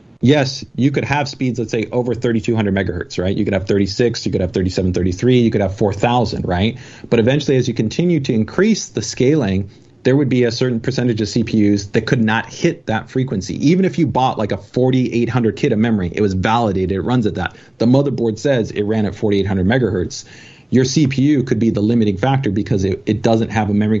yes, you could have speeds, let's say over 3200 megahertz, right? You could have 36, you could have 3733, you could have 4000, right? But eventually, as you continue to increase the scaling, there would be a certain percentage of CPUs that could not hit that frequency. Even if you bought like a 4800 kit of memory, it was validated, it runs at that. The motherboard says it ran at 4800 megahertz. Your CPU could be the limiting factor because it, it doesn't have a memory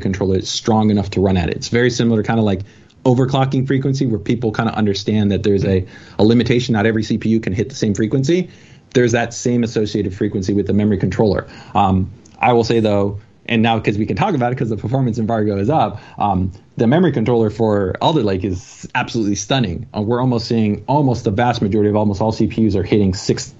controller that's strong enough to run at it. It's very similar, kind of like overclocking frequency, where people kind of understand that there's a, a limitation. Not every CPU can hit the same frequency. There's that same associated frequency with the memory controller. Um, I will say though, and now because we can talk about it because the performance embargo is up, um, the memory controller for Alder Lake is absolutely stunning. Uh, we're almost seeing almost the vast majority of almost all CPUs are hitting six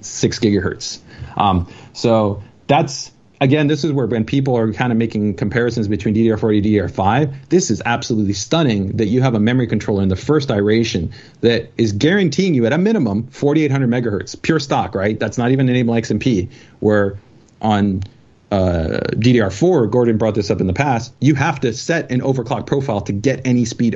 six gigahertz. Um, so that's again, this is where when people are kind of making comparisons between DDR4 and DDR5, this is absolutely stunning that you have a memory controller in the first iteration that is guaranteeing you at a minimum 4800 megahertz, pure stock, right? That's not even enable XMP, where on uh, DDR4, Gordon brought this up in the past, you have to set an overclock profile to get any speed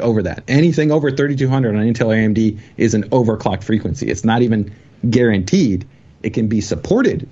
over that. Anything over 3200 on Intel AMD is an overclocked frequency. It's not even guaranteed. It can be supported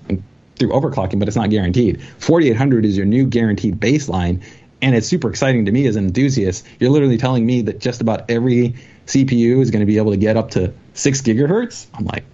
through overclocking, but it's not guaranteed. 4800 is your new guaranteed baseline. And it's super exciting to me as an enthusiast. You're literally telling me that just about every CPU is going to be able to get up to six gigahertz. I'm like,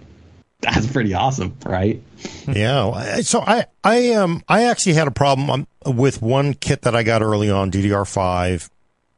that's pretty awesome, right? yeah. So I, I, um, I actually had a problem um, with one kit that I got early on, DDR5.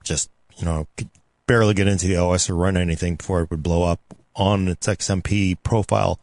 Just, you know, barely get into the OS or run anything before it would blow up on its XMP profile.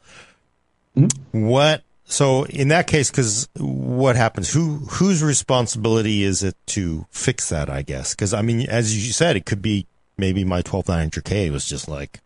Mm-hmm. What? So in that case, because what happens? Who whose responsibility is it to fix that? I guess because I mean, as you said, it could be maybe my 12900K was just like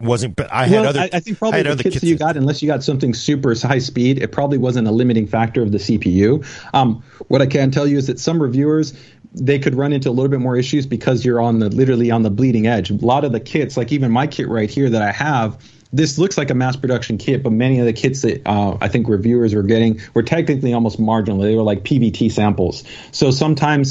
wasn't but I had other I, I think probably I the kits, kits that you got unless you got something super high speed it probably wasn't a limiting factor of the CPU um, what I can tell you is that some reviewers they could run into a little bit more issues because you're on the literally on the bleeding edge a lot of the kits like even my kit right here that I have this looks like a mass production kit, but many of the kits that uh, I think reviewers were getting were technically almost marginal. They were like PVT samples. So sometimes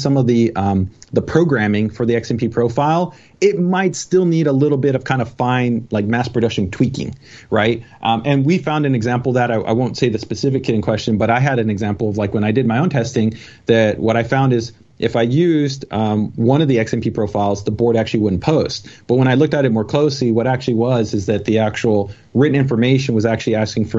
some of the um, the programming for the XMP profile, it might still need a little bit of kind of fine like mass production tweaking, right? Um, and we found an example that I, I won't say the specific kit in question, but I had an example of like when I did my own testing that what I found is if I used um, one of the XMP profiles, the board actually wouldn't post. But when I looked at it more closely, what actually was is that the actual written information was actually asking for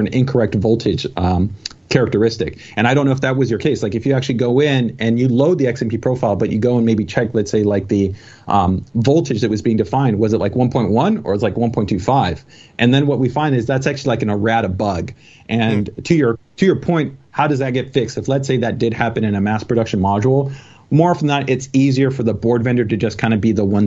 an incorrect voltage um, characteristic. And I don't know if that was your case. Like if you actually go in and you load the XMP profile, but you go and maybe check, let's say, like the um, voltage that was being defined, was it like 1.1 or it's like 1.25? And then what we find is that's actually like an errata bug. And mm to your to your point, how does that get fixed? If let's say that did happen in a mass production module, more often than not, it's easier for the board vendor to just kind of be the one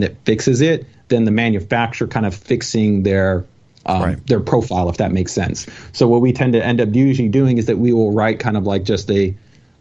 that fixes it than the manufacturer kind of fixing their um, right. their profile, if that makes sense. So what we tend to end up usually doing is that we will write kind of like just a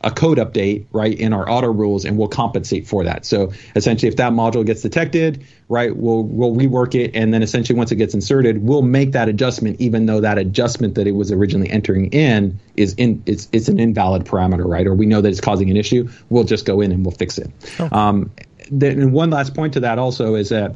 a code update, right, in our auto rules, and we'll compensate for that. So essentially, if that module gets detected, right, we'll we'll rework it, and then essentially once it gets inserted, we'll make that adjustment, even though that adjustment that it was originally entering in is in it's it's an invalid parameter, right, or we know that it's causing an issue. We'll just go in and we'll fix it. Oh. Um, then and one last point to that also is that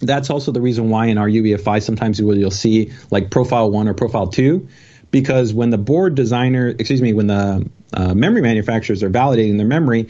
that's also the reason why in our UEFI sometimes you'll see like profile one or profile two because when the board designer, excuse me, when the uh, memory manufacturers are validating their memory,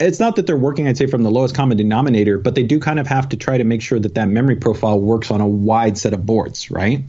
it's not that they're working, I'd say, from the lowest common denominator, but they do kind of have to try to make sure that that memory profile works on a wide set of boards, right?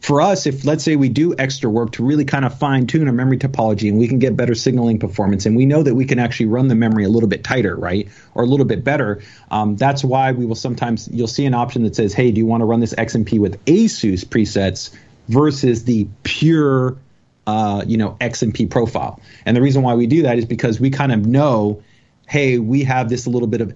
For us, if let's say we do extra work to really kind of fine tune our memory topology and we can get better signaling performance and we know that we can actually run the memory a little bit tighter, right? Or a little bit better, um, that's why we will sometimes, you'll see an option that says, hey, do you want to run this XMP with ASUS presets versus the pure uh, you know XMP profile. And the reason why we do that is because we kind of know hey, we have this little bit of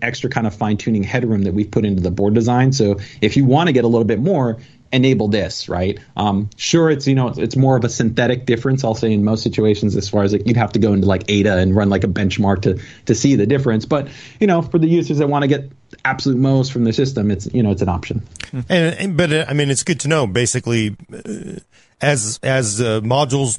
extra kind of fine tuning headroom that we've put into the board design. So if you want to get a little bit more, enable this, right? Um, sure, it's you know it's, it's, more of a synthetic difference. I'll say in most situations, as far as like, you'd have to go into like AIDA and run like a benchmark to to see the difference. But you know, for the users that want to get absolute most from the system, it's you know it's an option. And, and but uh, I mean, it's good to know. Basically, uh, as as uh, modules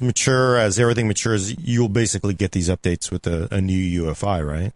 mature, as everything matures, you'll basically get these updates with a, a new UEFI, right?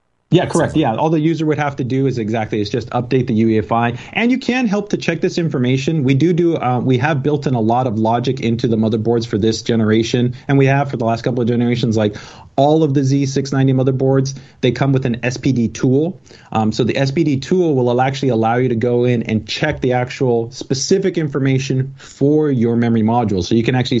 Yeah, correct. Yeah, all the user would have to do is exactly is just update the UEFI, and you can help to check this information. We do do uh, we have built in a lot of logic into the motherboards for this generation, and we have for the last couple of generations. Like all of the Z690 motherboards, they come with an SPD tool. Um, so the SPD tool will actually allow you to go in and check the actual specific information for your memory module. So you can actually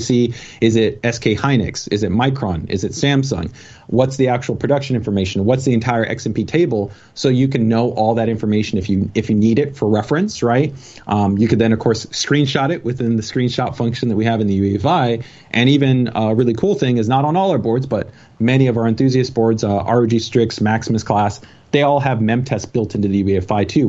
see is it SK Hynix, is it Micron, is it Samsung, what's the actual production information, what's the entire XMP table, so you can know all that information if you if you need it for reference, right? Um, you could then of course screenshot it within the screenshot function that we have in the UEFI, and even a really cool thing is not on all our boards, but many of our enthusiast boards, uh, ROG Strix, Maximus class, they all have memtest built into the UEFI too,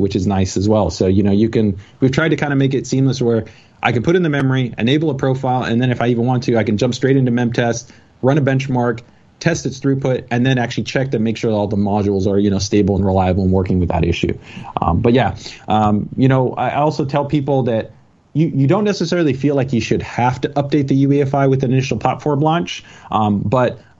which is nice as well. So you know you can we've tried to kind of make it seamless where I can put in the memory, enable a profile, and then if I even want to, I can jump straight into memtest, run a benchmark, test its throughput, and then actually check to make sure all the modules are you know stable and reliable and working without issue. Um, but yeah, um, you know I also tell people that you, you don't necessarily feel like you should have to update the UEFI with an initial platform launch, um, but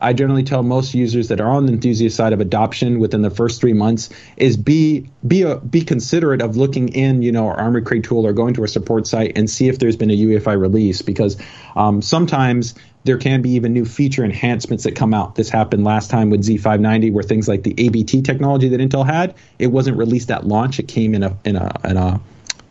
I generally tell most users that are on the enthusiast side of adoption within the first three months is be be a, be considerate of looking in, you know, our Armoury Crate tool or going to our support site and see if there's been a UEFI release because um, sometimes there can be even new feature enhancements that come out. This happened last time with Z590, where things like the ABT technology that Intel had, it wasn't released at launch. It came in a in a in a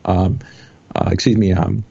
um, uh, excuse me um,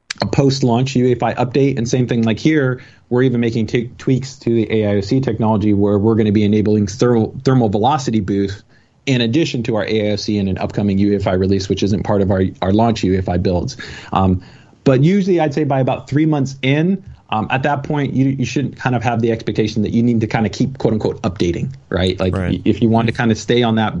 a post-launch UEFI update, and same thing like here, we're even making t- tweaks to the AIOC technology where we're going to be enabling thermal, thermal velocity boost in addition to our AIOC in an upcoming UEFI release, which isn't part of our, our launch UEFI builds. Um, but usually, I'd say by about three months in, um, at that point, you, you shouldn't kind of have the expectation that you need to kind of keep quote unquote updating, right? Like right. if you want to kind of stay on that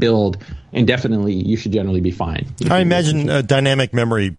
build indefinitely, you should generally be fine. I imagine uh, dynamic memory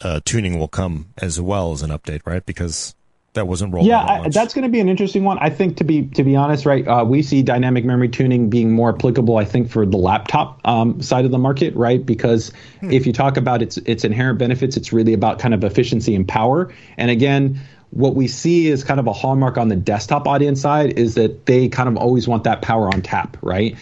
uh, tuning will come as well as an update, right? Because that wasn't rolled. Yeah, I, that's going to be an interesting one. I think to be to be honest, right? Uh, we see dynamic memory tuning being more applicable. I think for the laptop um, side of the market, right? Because hmm. if you talk about its its inherent benefits, it's really about kind of efficiency and power. And again, what we see is kind of a hallmark on the desktop audience side is that they kind of always want that power on tap, right?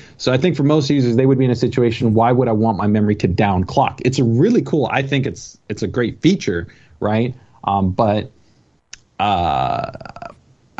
So I think for most users, they would be in a situation, why would I want my memory to down clock? It's a really cool. I think it's it's a great feature, right? Um, but uh,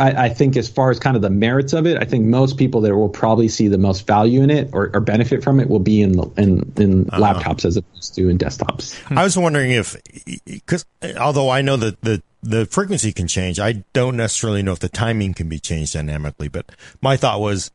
I, I, think as far as kind of the merits of it, I think most people that will probably see the most value in it or, or benefit from it will be in the, in, in uh-huh. laptops as opposed to in desktops. I was wondering if, because although I know that the the frequency can change, I don't necessarily know if the timing can be changed dynamically. But my thought was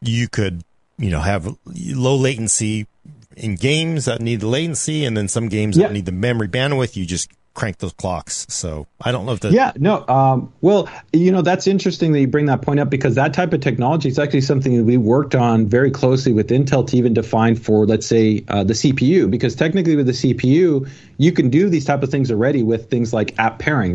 you could, you know, have low latency in games that need the latency, and then some games that need the memory bandwidth. You just crank those clocks. So I don't know if that. Yeah, no. Um, well, you know, that's interesting that you bring that point up because that type of technology is actually something that we worked on very closely with Intel to even define for, let's say, uh, the CPU. Because technically, with the CPU, you can do these type of things already with things like app pairing,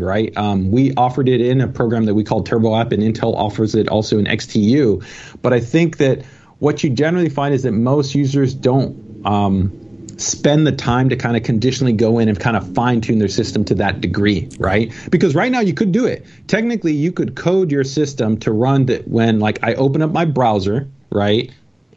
right? Um, we offered it in a program that we call Turbo App, and Intel offers it also in XTU. But I think that what you generally find is that most users don't. Um, spend the time to kind of conditionally go in and kind of fine tune their system to that degree, right? Because right now you could do it. Technically, you could code your system to run that when like I open up my browser, right?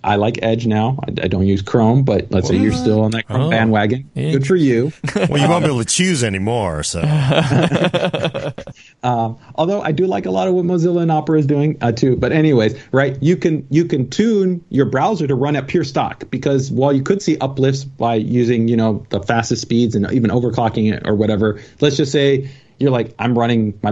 I like Edge now. I, I, don't use Chrome, but let's say you're still on that Chrome oh, bandwagon. Yeah. Good for you. well, you won't be able to choose anymore. So, um, although I do like a lot of what Mozilla and Opera is doing uh, too. But anyways, right? You can you can tune your browser to run at pure stock because while you could see uplifts by using you know the fastest speeds and even overclocking it or whatever, let's just say you're like I'm running my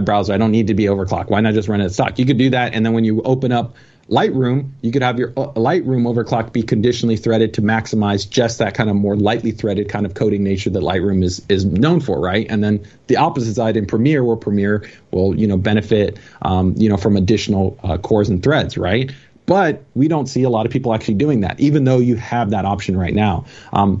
browser. I don't need to be overclocked. Why not just run it at stock? You could do that, and then when you open up Lightroom, you could have your uh, Lightroom overclock be conditionally threaded to maximize just that kind of more lightly threaded kind of coding nature that Lightroom is is known for, right? And then the opposite side in Premiere, where Premiere will you know benefit um, you know from additional uh, cores and threads, right? But we don't see a lot of people actually doing that, even though you have that option right now. Um,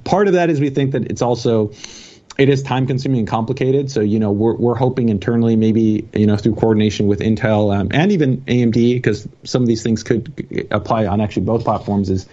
part of that is we think that it's also it is time consuming and complicated. So, you know, we're, we're hoping internally, maybe, you know, through coordination with Intel um, and even AMD, because some of these things could apply on actually both platforms, is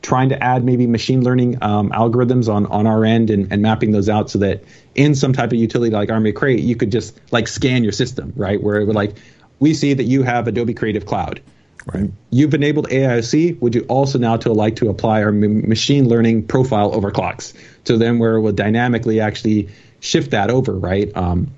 trying to add maybe machine learning um, algorithms on, on our end and, and mapping those out so that in some type of utility like Armoury Crate, you could just like scan your system, right? Where it would like, we see that you have Adobe Creative Cloud. Right. You've enabled AIOC. Would you also now to like to apply our m- machine learning profile overclocks? So then where we'll dynamically actually shift that over, right? Um,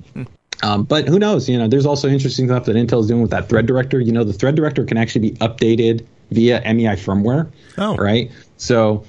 um, but who knows? You know, there's also interesting stuff that Intel is doing with that thread director. You know, the thread director can actually be updated via MEI firmware. Oh. Right. So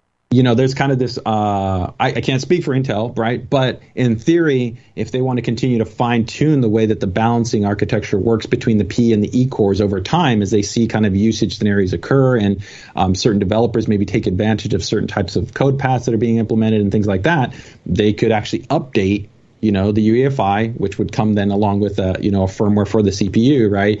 you know, there's kind of this. Uh, I, I, can't speak for Intel, right? But in theory, if they want to continue to fine tune the way that the balancing architecture works between the P and the E cores over time, as they see kind of usage scenarios occur, and um, certain developers maybe take advantage of certain types of code paths that are being implemented and things like that, they could actually update you know, the UEFI, which would come then along with a, you know, a firmware for the CPU, right?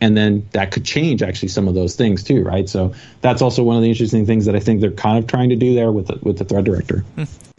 And then that could change actually some of those things too, right? So that's also one of the interesting things that I think they're kind of trying to do there with the, with the thread director.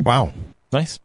Wow. Nice.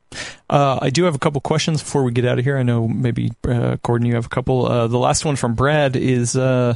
Uh, I do have a couple questions before we get out of here. I know maybe uh, Gordon, you have a couple. Uh, the last one from Brad is uh,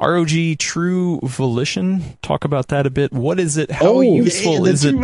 ROG True Voltician. Talk about that a bit. What is it? How oh, useful is it?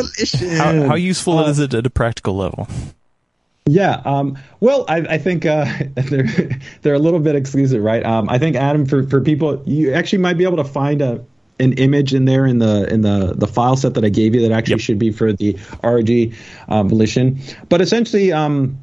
How, how, useful is it at a practical level? Yeah. Um, well, I, I think uh, they're they're a little bit exclusive, right? Um, I think Adam, for, for people, you actually might be able to find a an image in there in the in the the file set that I gave you that actually yep. should be for the ROG um, Voltician. But essentially, um,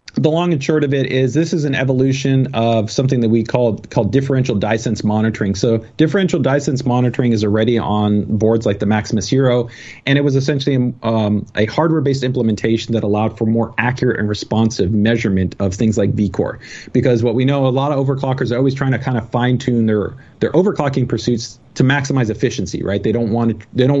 the long and short of it is this is an evolution of something that we call called differential die-sense monitoring. So differential die-sense monitoring is already on boards like the Maximus Hero, and it was essentially um, a hardware-based implementation that allowed for more accurate and responsive measurement of things like vCore. Because what we know, a lot of overclockers are always trying to kind of fine-tune their their overclocking pursuits to maximize efficiency, right? They don't want to they don't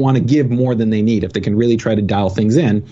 want to give more than they need if they can really try to dial things in.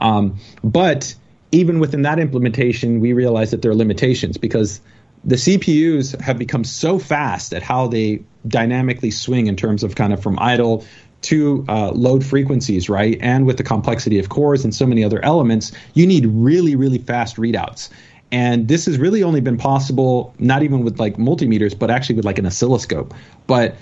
Um, but even within that implementation, we realize that there are limitations because the CPUs have become so fast at how they dynamically swing in terms of kind of from idle to uh, load frequencies, right? And with the complexity of cores and so many other elements, you need really, really fast readouts. And this has really only been possible, not even with like multimeters, but actually with like an oscilloscope. But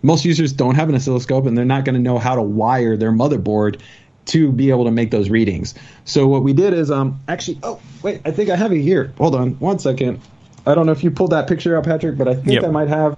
most users don't have an oscilloscope and they're not going to know how to wire their motherboard to be able to make those readings. So what we did is um actually oh wait I think I have it here. Hold on one second. I don't know if you pulled that picture out, Patrick, but I think yep. I might have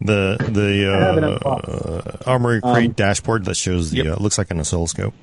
the the uh, uh, Armoury Crate um, dashboard that shows the yep. uh, looks like an oscilloscope.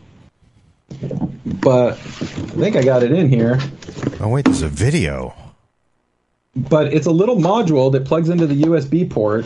But I think I got it in here. Oh wait, there's a video. But it's a little module that plugs into the USB port,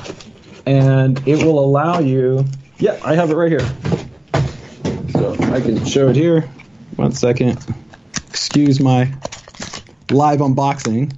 and it will allow you. Yeah, I have it right here. So I can show it here. One second. Excuse my live unboxing.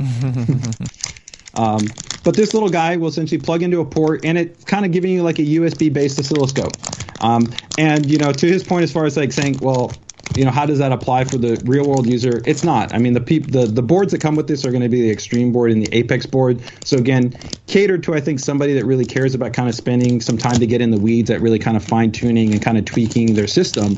um, but this little guy will essentially plug into a port, and it's kind of giving you like a USB-based oscilloscope. Um, and you know, to his point, as far as like saying, well, you know, how does that apply for the real world user? It's not. I mean, the peop- the the boards that come with this are going to be the Extreme board and the Apex board. So again, catered to I think somebody that really cares about kind of spending some time to get in the weeds at really kind of fine tuning and kind of tweaking their system.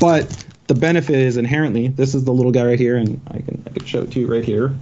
But the benefit is inherently this is the little guy right here, and I can I can show it to you right here.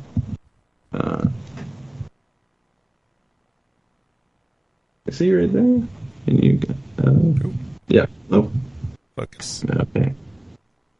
Uh, see right there, and you uh, yeah oh focus okay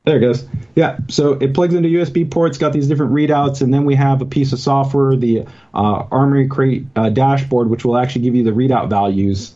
there it goes. Yeah, so it plugs into USB ports, got these different readouts, and then we have a piece of software, the uh, Armoury Crate uh, dashboard, which will actually give you the readout values,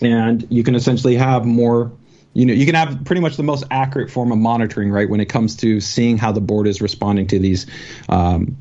and you can essentially have more. You know, you can have pretty much the most accurate form of monitoring, right, when it comes to seeing how the board is responding to these, um,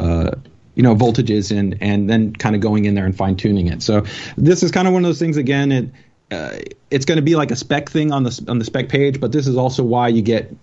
uh, you know, voltages, and and then kind of going in there and fine tuning it. So this is kind of one of those things. Again, it uh, it's going to be like a spec thing on the on the spec page, but this is also why you get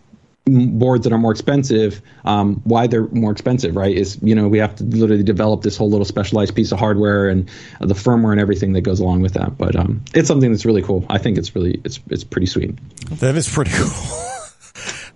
boards that are more expensive. Um, why they're more expensive, right? Is you know we have to literally develop this whole little specialized piece of hardware and uh, the firmware and everything that goes along with that. But um, it's something that's really cool. I think it's really it's it's pretty sweet. That is pretty cool.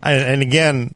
and, and again,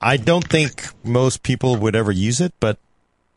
I don't think most people would ever use it, but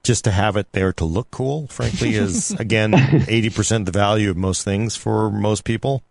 just to have it there to look cool, frankly, is again eighty percent the value of most things for most people.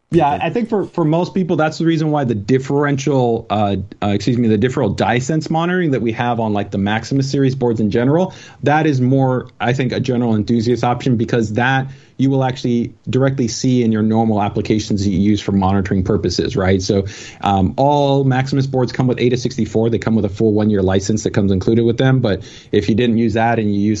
Yeah, I think for, for most people, that's the reason why the differential, uh, uh, excuse me, the differential die sense monitoring that we have on like the Maximus series boards in general, that is more, I think, a general enthusiast option because that you will actually directly see in your normal applications that you use for monitoring purposes, right? So um, all Maximus boards come with AIDA64. They come with a full one year license that comes included with them. But if you didn't use that and you use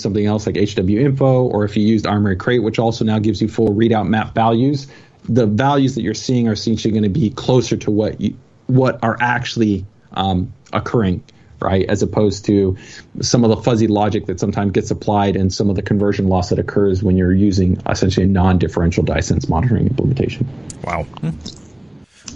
something else like HWiNFO, or if you used Armoury Crate, which also now gives you full readout map values, the values that you're seeing are essentially going to be closer to what you, what are actually um, occurring right? As opposed to some of the fuzzy logic that sometimes gets applied and some of the conversion loss that occurs when you're using essentially a non-differential die sense monitoring implementation. Wow.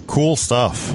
Cool stuff.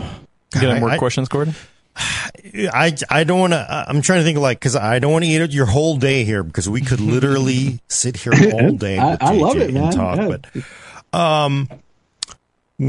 God, you got more I, questions, Gordon? I, I don't want to. I'm trying to think like because I don't want to eat your whole day here because we could literally sit here all day. I, I love it, man. Talk, yeah. But um,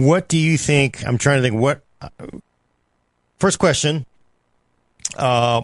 what do you think? I'm trying to think. What uh, first question? Uh,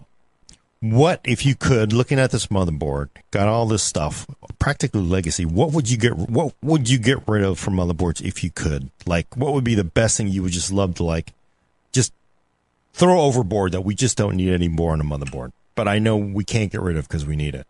what if you could, looking at this motherboard, got all this stuff, practically legacy. What would you get? What would you get rid of from motherboards if you could? Like, what would be the best thing you would just love to like, just throw overboard that we just don't need anymore on a motherboard? But I know we can't get rid of because we need it.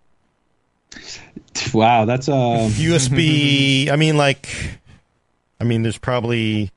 Wow, that's a USB. I mean, like, I mean, there's probably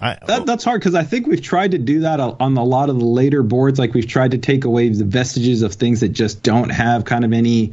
I, that, that's hard because I think we've tried to do that on a lot of the later boards. Like we've tried to take away the vestiges of things that just don't have kind of any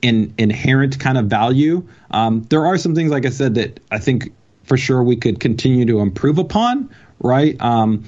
in, inherent kind of value. Um, there are some things, like I said, that I think for sure we could continue to improve upon. Right? Um,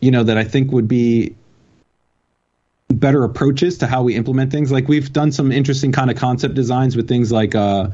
you know that I think would be better approaches to how we implement things. Like we've done some interesting kind of concept designs with things like uh,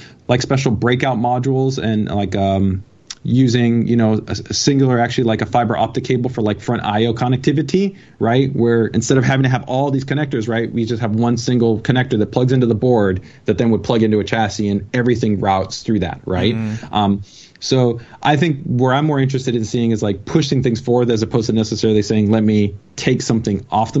like special breakout modules and like um, using you know a, a, singular actually like a fiber optic cable for like front IO connectivity, right? Where instead of having to have all these connectors, right, we just have one single connector that plugs into the board that then would plug into a chassis and everything routes through that, right? Mm. Um, so I think where I'm more interested in seeing is like pushing things forward as opposed to necessarily saying, let me take something off the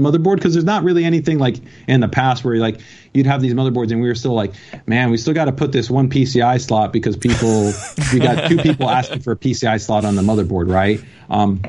motherboard. Cause there's not really anything like in the past where like you'd have these motherboards and we were still like, man, we still got to put this one PCI slot because people, we got two people asking for a PCI slot on the motherboard, right? Um,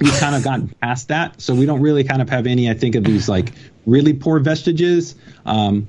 we've kind of gotten past that. So we don't really kind of have any, I think, of these like really poor vestiges um,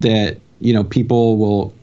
that, you know, people will,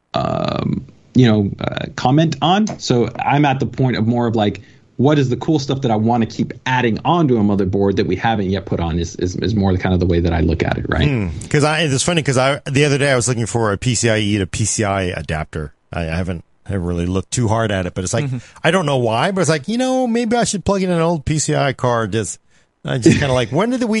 um, you know, uh, comment on. So I'm at the point of more of like, what is the cool stuff that I want to keep adding onto a motherboard that we haven't yet put on is, is, is more the kind of the way that I look at it, right? Because hmm. I it's funny because I the other day I was looking for a PCIe to PCI adapter. I, I haven't I haven't really looked too hard at it, but it's like mm-hmm. I don't know why, but it's like you know maybe I should plug in an old PCI card. Just I just kind of like when did we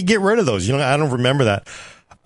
get rid of those? You know I don't remember that.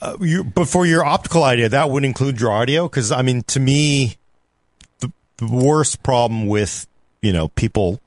Uh, you, but for your optical idea, that would include your audio because I mean to me the worst problem with you know people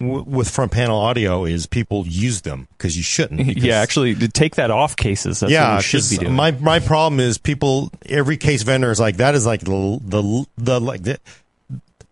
w- with front panel audio is people use them because you shouldn't. Because, yeah, actually, take that off cases. That's yeah, should be doing. My my problem is people. Every case vendor is like that is like the the the like the,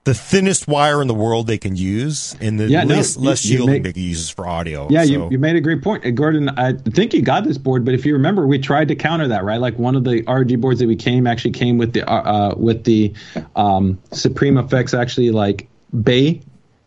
the thinnest wire in the world they can use, and the yeah, least, no, less shielding they can use for audio. Yeah, so. you, you made a great point, Gordon. I think you got this board, but if you remember, we tried to counter that, right? Like one of the RG boards that we came actually came with the uh, uh with the um, SupremeFX actually like Bay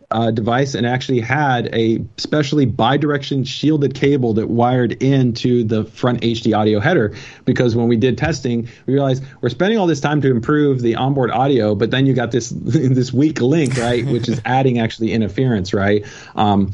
uh, device and actually had a specially bidirection shielded cable that wired into the front HD audio header. Because when we did testing, we realized we're spending all this time to improve the onboard audio, but then you got this this weak link, right, which is adding actually interference, right? Um,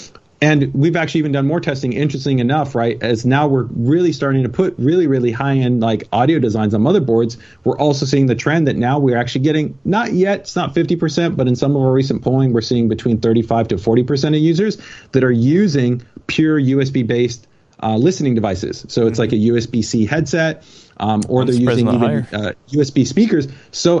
and we've actually even done more testing interesting enough right as now we're really starting to put really really high end like audio designs on motherboards we're also seeing the trend that now we're actually getting not yet it's not 50% but in some of our recent polling we're seeing between 35 to 40% of users that are using pure usb based uh, listening devices so it's like a usb-c headset um, or they're using even uh, USB speakers. So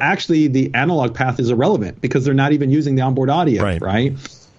actually, the analog path is irrelevant because they're not even using the onboard audio, right? right?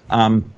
Um,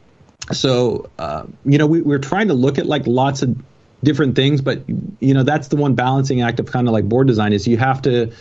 so uh, you know we, we're trying to look at like lots of different things but you know that's the one balancing act of kind of like board design is you have to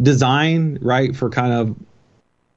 design right for kind of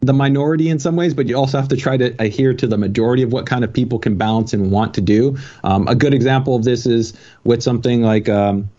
the minority in some ways, but you also have to try to adhere to the majority of what kind of people can balance and want to do. Um, a good example of this is with something like um,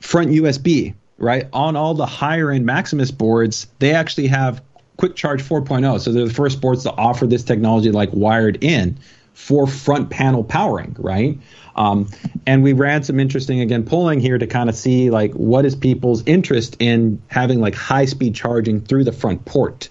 front USB, right? On all the higher end Maximus boards, they actually have Quick Charge 4.0. So they're the first boards to offer this technology like wired in for front panel powering, right? Um, and we ran some interesting again polling here to kind of see like what is people's interest in having like high speed charging through the front port.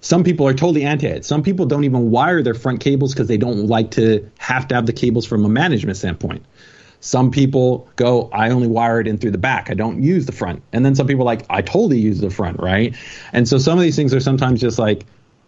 Some people are totally anti it. Some people don't even wire their front cables because they don't like to have to have the cables from a management standpoint. Some people go, I only wire it in through the back. I don't use the front. And then some people like, I totally use the front, right? And so some of these things are sometimes just like,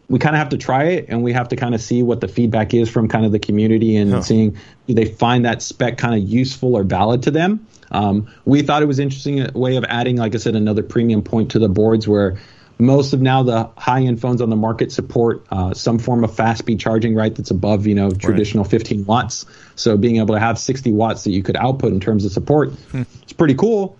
we kind of have to try it and we have to kind of see what the feedback is from kind of the community and huh. seeing do they find that spec kind of useful or valid to them. Um, we thought it was interesting a way of adding, like I said, another premium point to the boards where most of now the high end phones on the market support uh, some form of fast speed charging, right? That's above you know traditional right. 15 watts. So being able to have 60 watts that you could output in terms of support, hmm. it's pretty cool.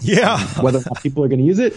Yeah. Um, whether or not people are going to use it,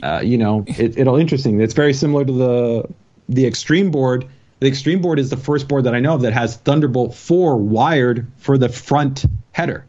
uh, you know, it, it'll interesting. It's very similar to the the Extreme board. The Extreme board is the first board that I know of that has Thunderbolt 4 wired for the front header.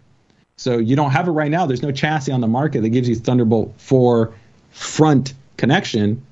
So you don't have it right now. There's no chassis on the market that gives you Thunderbolt 4 front connection,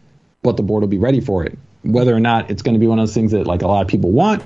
but the board will be ready for it. Whether or not it's going to be one of those things that like a lot of people want,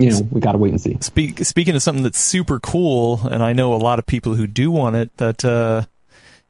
you know, we got to wait and see. Speak, speaking of something that's super cool, and I know a lot of people who do want it. That uh,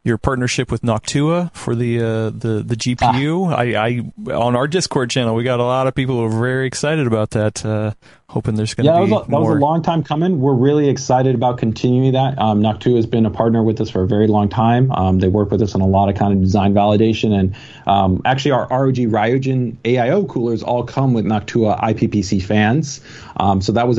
your partnership with Noctua for the uh, the the GPU. Ah. I, I on our Discord channel, we got a lot of people who are very excited about that. Uh, hoping there's going to yeah, be that was, a, that was a long time coming. We're really excited about continuing that. Um, Noctua has been a partner with us for a very long time. Um, they work with us on a lot of kind of design validation, and um, actually our ROG Ryujin AIO coolers all come with Noctua IPPC fans. Um, so that was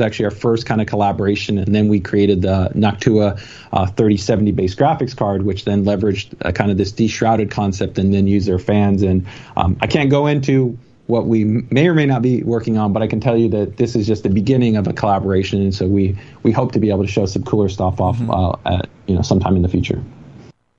actually our first kind of collaboration, and then we created the Noctua uh, 3070 base graphics card, which then leveraged uh, kind of this deshrouded concept and then used their fans. And um, I can't go into what we may or may not be working on, but I can tell you that this is just the beginning of a collaboration, and so we we hope to be able to show some cooler stuff off, mm-hmm. uh, at, you know, sometime in the future.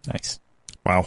Nice. Wow.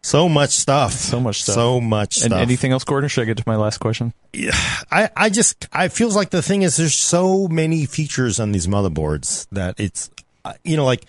So much stuff. So much stuff. So much stuff. And anything else, Gordon? Should I get to my last question? Yeah, I, I just, I feels like the thing is there's so many features on these motherboards that it's, uh, you know, like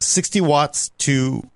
60 watts to,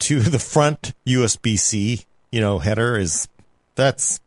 to the front USB C, you know, header is, that's,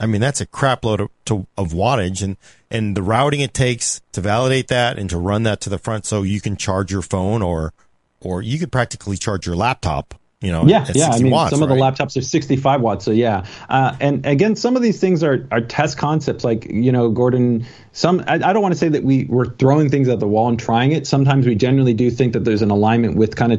I mean, that's a crap load of, to, of wattage and, and the routing it takes to validate that and to run that to the front so you can charge your phone or, or you could practically charge your laptop you know, yeah, yeah. I mean, watts, some right? of the laptops are 65 watts, so yeah. Uh, and again, some of these things are are test concepts. Like you know, Gordon. Some I, I don't want to say that we we're throwing things at the wall and trying it. Sometimes we generally do think that there's an alignment with kind of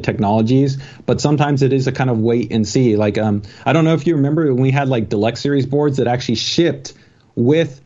technologies, but sometimes it is a kind of wait and see. Like um, I don't know if you remember when we had like deluxe series boards that actually shipped with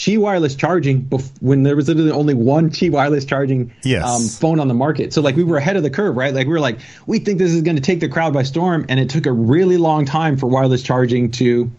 Qi wireless charging bef- when there was literally only one Qi wireless charging yes. um, phone on the market. So like we were ahead of the curve, right? Like we were like, we think this is going to take the crowd by storm, and it took a really long time for wireless charging to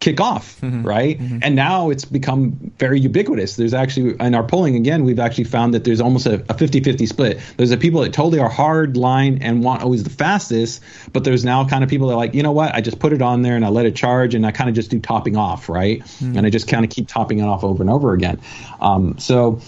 kick off, mm-hmm. right? Mm-hmm. And now it's become very ubiquitous. There's actually, in our polling again, we've actually found that there's almost a 50 50 split. There's the people that totally are hard line and want always the fastest, but there's now kind of people that are like, you know what, I just put it on there and I let it charge and I kind of just do topping off, right? Mm-hmm. And I just kind of keep topping it off over and over again. Um, so,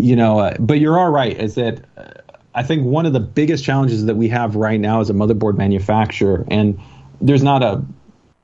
you know, uh, but you're all right, is that. Uh, I think one of the biggest challenges that we have right now as a motherboard manufacturer, and there's not a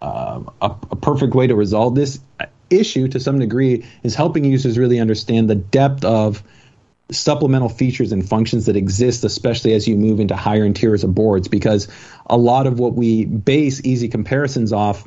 uh, a, a perfect way to resolve this issue to some degree is helping users really understand the depth of supplemental features and functions that exist, especially as you move into higher and tiers of boards, because a lot of what we base easy comparisons off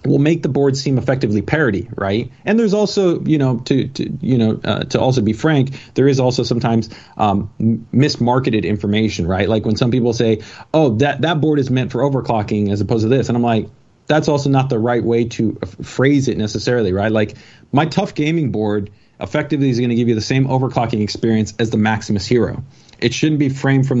will make the board seem effectively parity, right? And there's also, you know, to, to you know, uh, to also be frank, there is also sometimes um, mismarketed information, right? Like when some people say, "Oh, that that board is meant for overclocking," as opposed to this, and I'm like, that's also not the right way to phrase it necessarily, right? Like my TUF Gaming board effectively is going to give you the same overclocking experience as the Maximus Hero. It shouldn't be framed from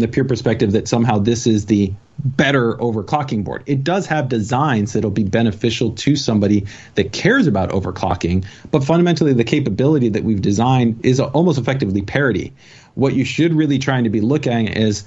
the pure perspective that somehow this is the better overclocking board. It does have designs that'll be beneficial to somebody that cares about overclocking, but fundamentally the capability that we've designed is almost effectively parity. What you should really trying to be looking at is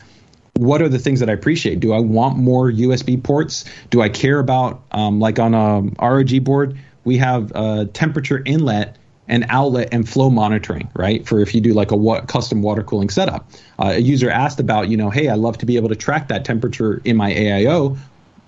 what are the things that I appreciate? Do I want more USB ports? Do I care about, um, like on a ROG board, we have a temperature inlet and outlet and flow monitoring, right? For if you do like a wa- custom water cooling setup. Uh, a user asked about, you know, hey, I love to be able to track that temperature in my AIO.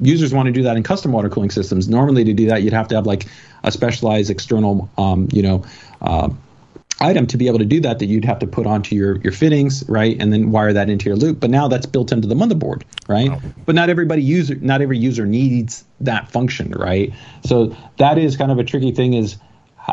users want to do that in custom water cooling systems. Normally, to do that, you'd have to have like a specialized external, um, you know, uh, item to be able to do that that you'd have to put onto your your fittings right? And then wire that into your loop. But now that's built into the motherboard right? Wow. but not everybody user not every user needs that function right? So that is kind of a tricky thing is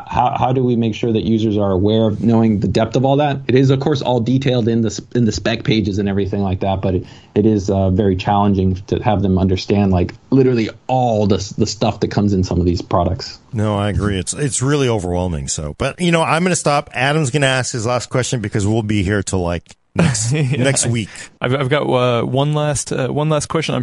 how, how do we make sure that users are aware of knowing the depth of all that? It is, of course, all detailed in the in the spec pages and everything like that, but it, it is uh, very challenging to have them understand like literally all the the stuff that comes in some of these products. No, I agree. It's it's really overwhelming. So, but you know, I'm going to stop. Adam's going to ask his last question because we'll be here till like next yeah, next week. I've, I've got uh, one last uh, one last question. I'm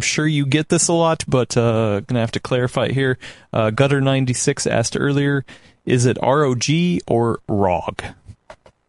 sure you get this a lot, but uh, gonna have to clarify here. Uh, Gutter ninety six asked earlier is it ROG or ROG?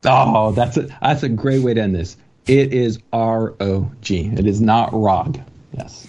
Oh, that's a that's a great way to end this. It is ROG. It is not ROG. Yes.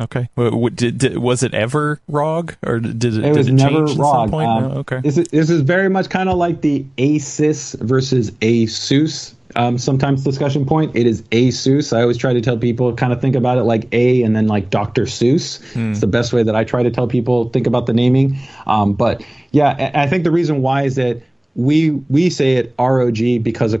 Okay. Did, did, was it ever ROG or did it? It was it never ROG. Um, oh, okay. This is, this is very much kind of like the ASUS versus ASUS um, sometimes discussion point. It is ASUS. I always try to tell people kind of think about it like A and then like Dr. Seuss. Hmm. It's the best way that I try to tell people think about the naming. Um, but yeah, I think the reason why is that we we say it ROG because of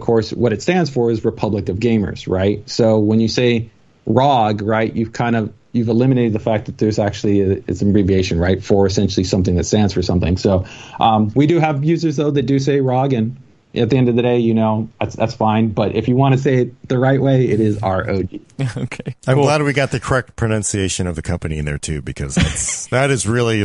course what it stands for is Republic of Gamers, right? So when you say ROG, right, you've kind of you've eliminated the fact that there's actually a, it's an abbreviation, right, for essentially something that stands for something. So um, we do have users though that do say ROG, and at the end of the day, you know, that's that's fine. But if you want to say it the right way, it is R O G. Okay. I'm cool. glad we got the correct pronunciation of the company in there too, because that's that is really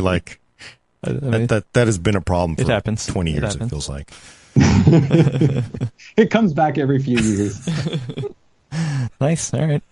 like I mean, that, that, that has been a problem for it happens. 20 years, it, it feels like. it comes back every few years. nice. All right.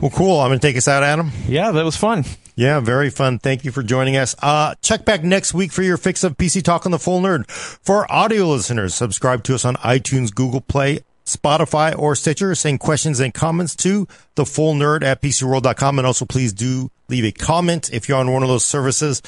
Well, cool. I'm going to take us out, Adam. Yeah, that was fun. Yeah, very fun. Thank you for joining us. Uh, check back next week for your fix of PC Talk on the Full Nerd. For audio listeners, subscribe to us on iTunes, Google Play, Spotify, or Stitcher. Send questions and comments to the full nerd at PCWorld.com. And also please do leave a comment if you're on one of those services.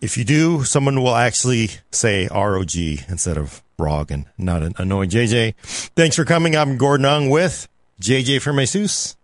If you do, someone will actually say ROG instead of ROG and not an annoying JJ. Thanks for coming. I'm Gordon Ung with JJ from ASUS.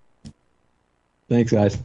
Thanks, guys.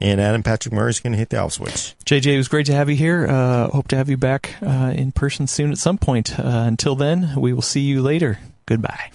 And Adam Patrick Murray is going to hit the off switch. JJ, it was great to have you here. Uh, hope to have you back uh, in person soon at some point. Uh, until then, we will see you later. Goodbye.